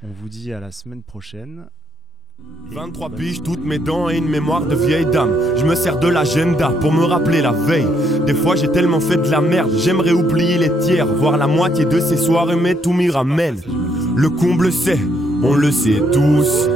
On vous dit à la semaine prochaine. 23 piges, toutes mes dents et une mémoire de vieille dame. Je me sers de l'agenda pour me rappeler la veille. Des fois j'ai tellement fait de la merde, j'aimerais oublier les tiers, voir la moitié de ces soirées, mais tout m'y ramène. Le comble c'est, on le sait tous.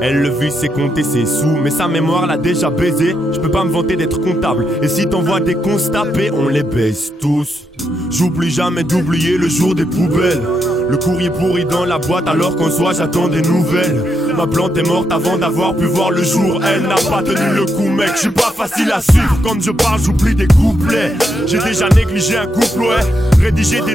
Elle le vit, c'est compter ses sous, mais sa mémoire l'a déjà baisé. Je peux pas me vanter d'être comptable. Et si t'envoies des constapés, on les baisse tous. J'oublie jamais d'oublier le jour des poubelles. Le courrier pourri dans la boîte alors qu'en soi j'attends des nouvelles. Ma plante est morte avant d'avoir pu voir le jour. Elle n'a pas tenu le coup, mec. Je suis pas facile à suivre. Quand je parle, j'oublie des couplets. J'ai déjà négligé un couple, ouais. Rédigé des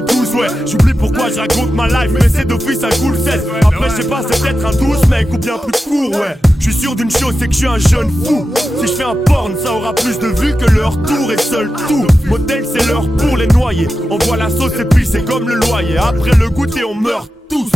douze, ouais. J'oublie pourquoi je raconte ma life, mais c'est d'office un cool 16. Après, je sais pas, c'est peut-être un douce, mec, ou bien plus de cours, ouais. Je suis sûr d'une chose, c'est que je suis un jeune fou. Si je fais un porn, ça aura plus de vues que leur tour et seul tout. Motel, c'est l'heure pour les noyer. On voit la sauce et puis c'est comme le loyer. Après le goûter, on meurt tous.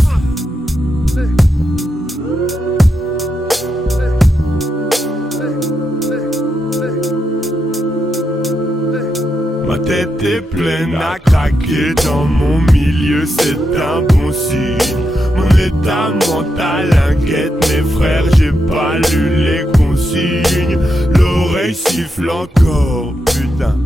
Ma tête est pleine à craquer dans mon milieu, c'est un bon signe. Mon état mental inquiète mes frères, j'ai pas lu les consignes. L'oreille siffle encore, putain.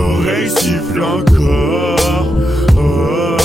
L'oreille siffle encore, oh,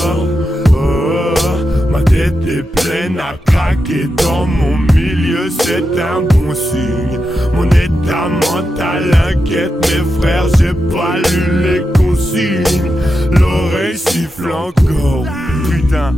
oh. Ma tête est pleine à craquer dans mon milieu, c'est un bon signe. Mon état mental inquiète mes frères, j'ai pas lu les consignes. L'oreille siffle encore, putain,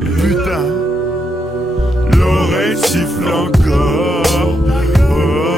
putain. L'oreille siffle encore. Oh, oh.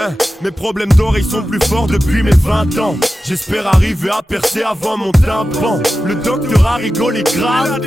Hein, mes problèmes d'oreille sont plus forts depuis mes 20 ans. J'espère arriver à percer avant mon tympan. Le docteur a rigolé grave.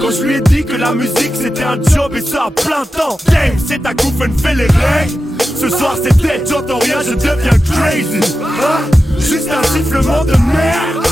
Quand je lui ai dit que la musique c'était un job et ça à plein temps. Game, c'est ta coupe, fait les règles. Ce soir c'est dead, j'entends rien, je deviens crazy. Hein? Juste un sifflement de merde.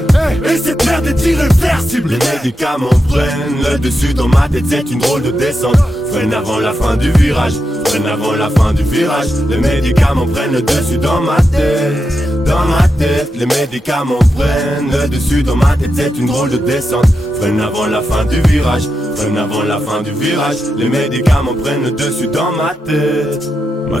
Et cette merde est irréversible. Les médicaments prennent le dessus dans ma tête, c'est une drôle de descente. Freine avant la fin du virage, freine avant la fin du virage. Les médicaments prennent le dessus dans ma tête. Dans ma tête, les médicaments prennent le dessus dans ma tête, c'est une drôle de descente. Freine avant la fin du virage, freine avant la fin du virage. Les médicaments prennent le dessus dans ma tête. Ma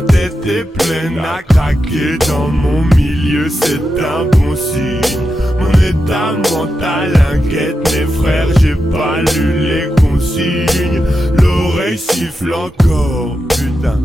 tête est pleine à craquer dans mon milieu, c'est un bon signe. Mon état mental inquiète mes frères, j'ai pas lu les consignes. L'oreille siffle encore, putain,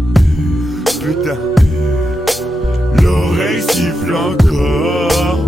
putain. L'oreille siffle encore,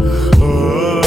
oh,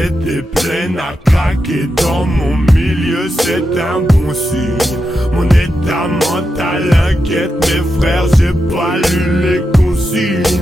est pleine à craquer dans mon milieu, c'est un bon signe. Mon état mental inquiète mes frères, j'ai pas lu les consignes.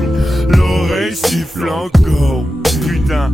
L'oreille siffle encore, putain,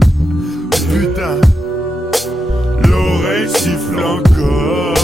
putain. L'oreille siffle encore,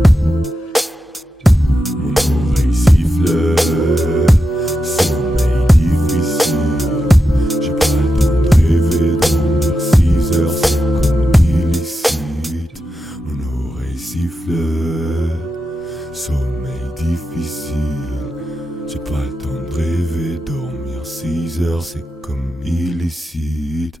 illicite.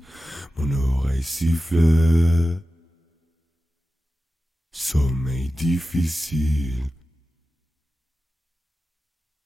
Mon oreille siffle, sommeil difficile.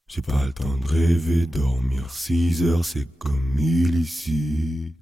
J'ai pas le temps de rêver, dormir 6 heures, c'est comme illicite.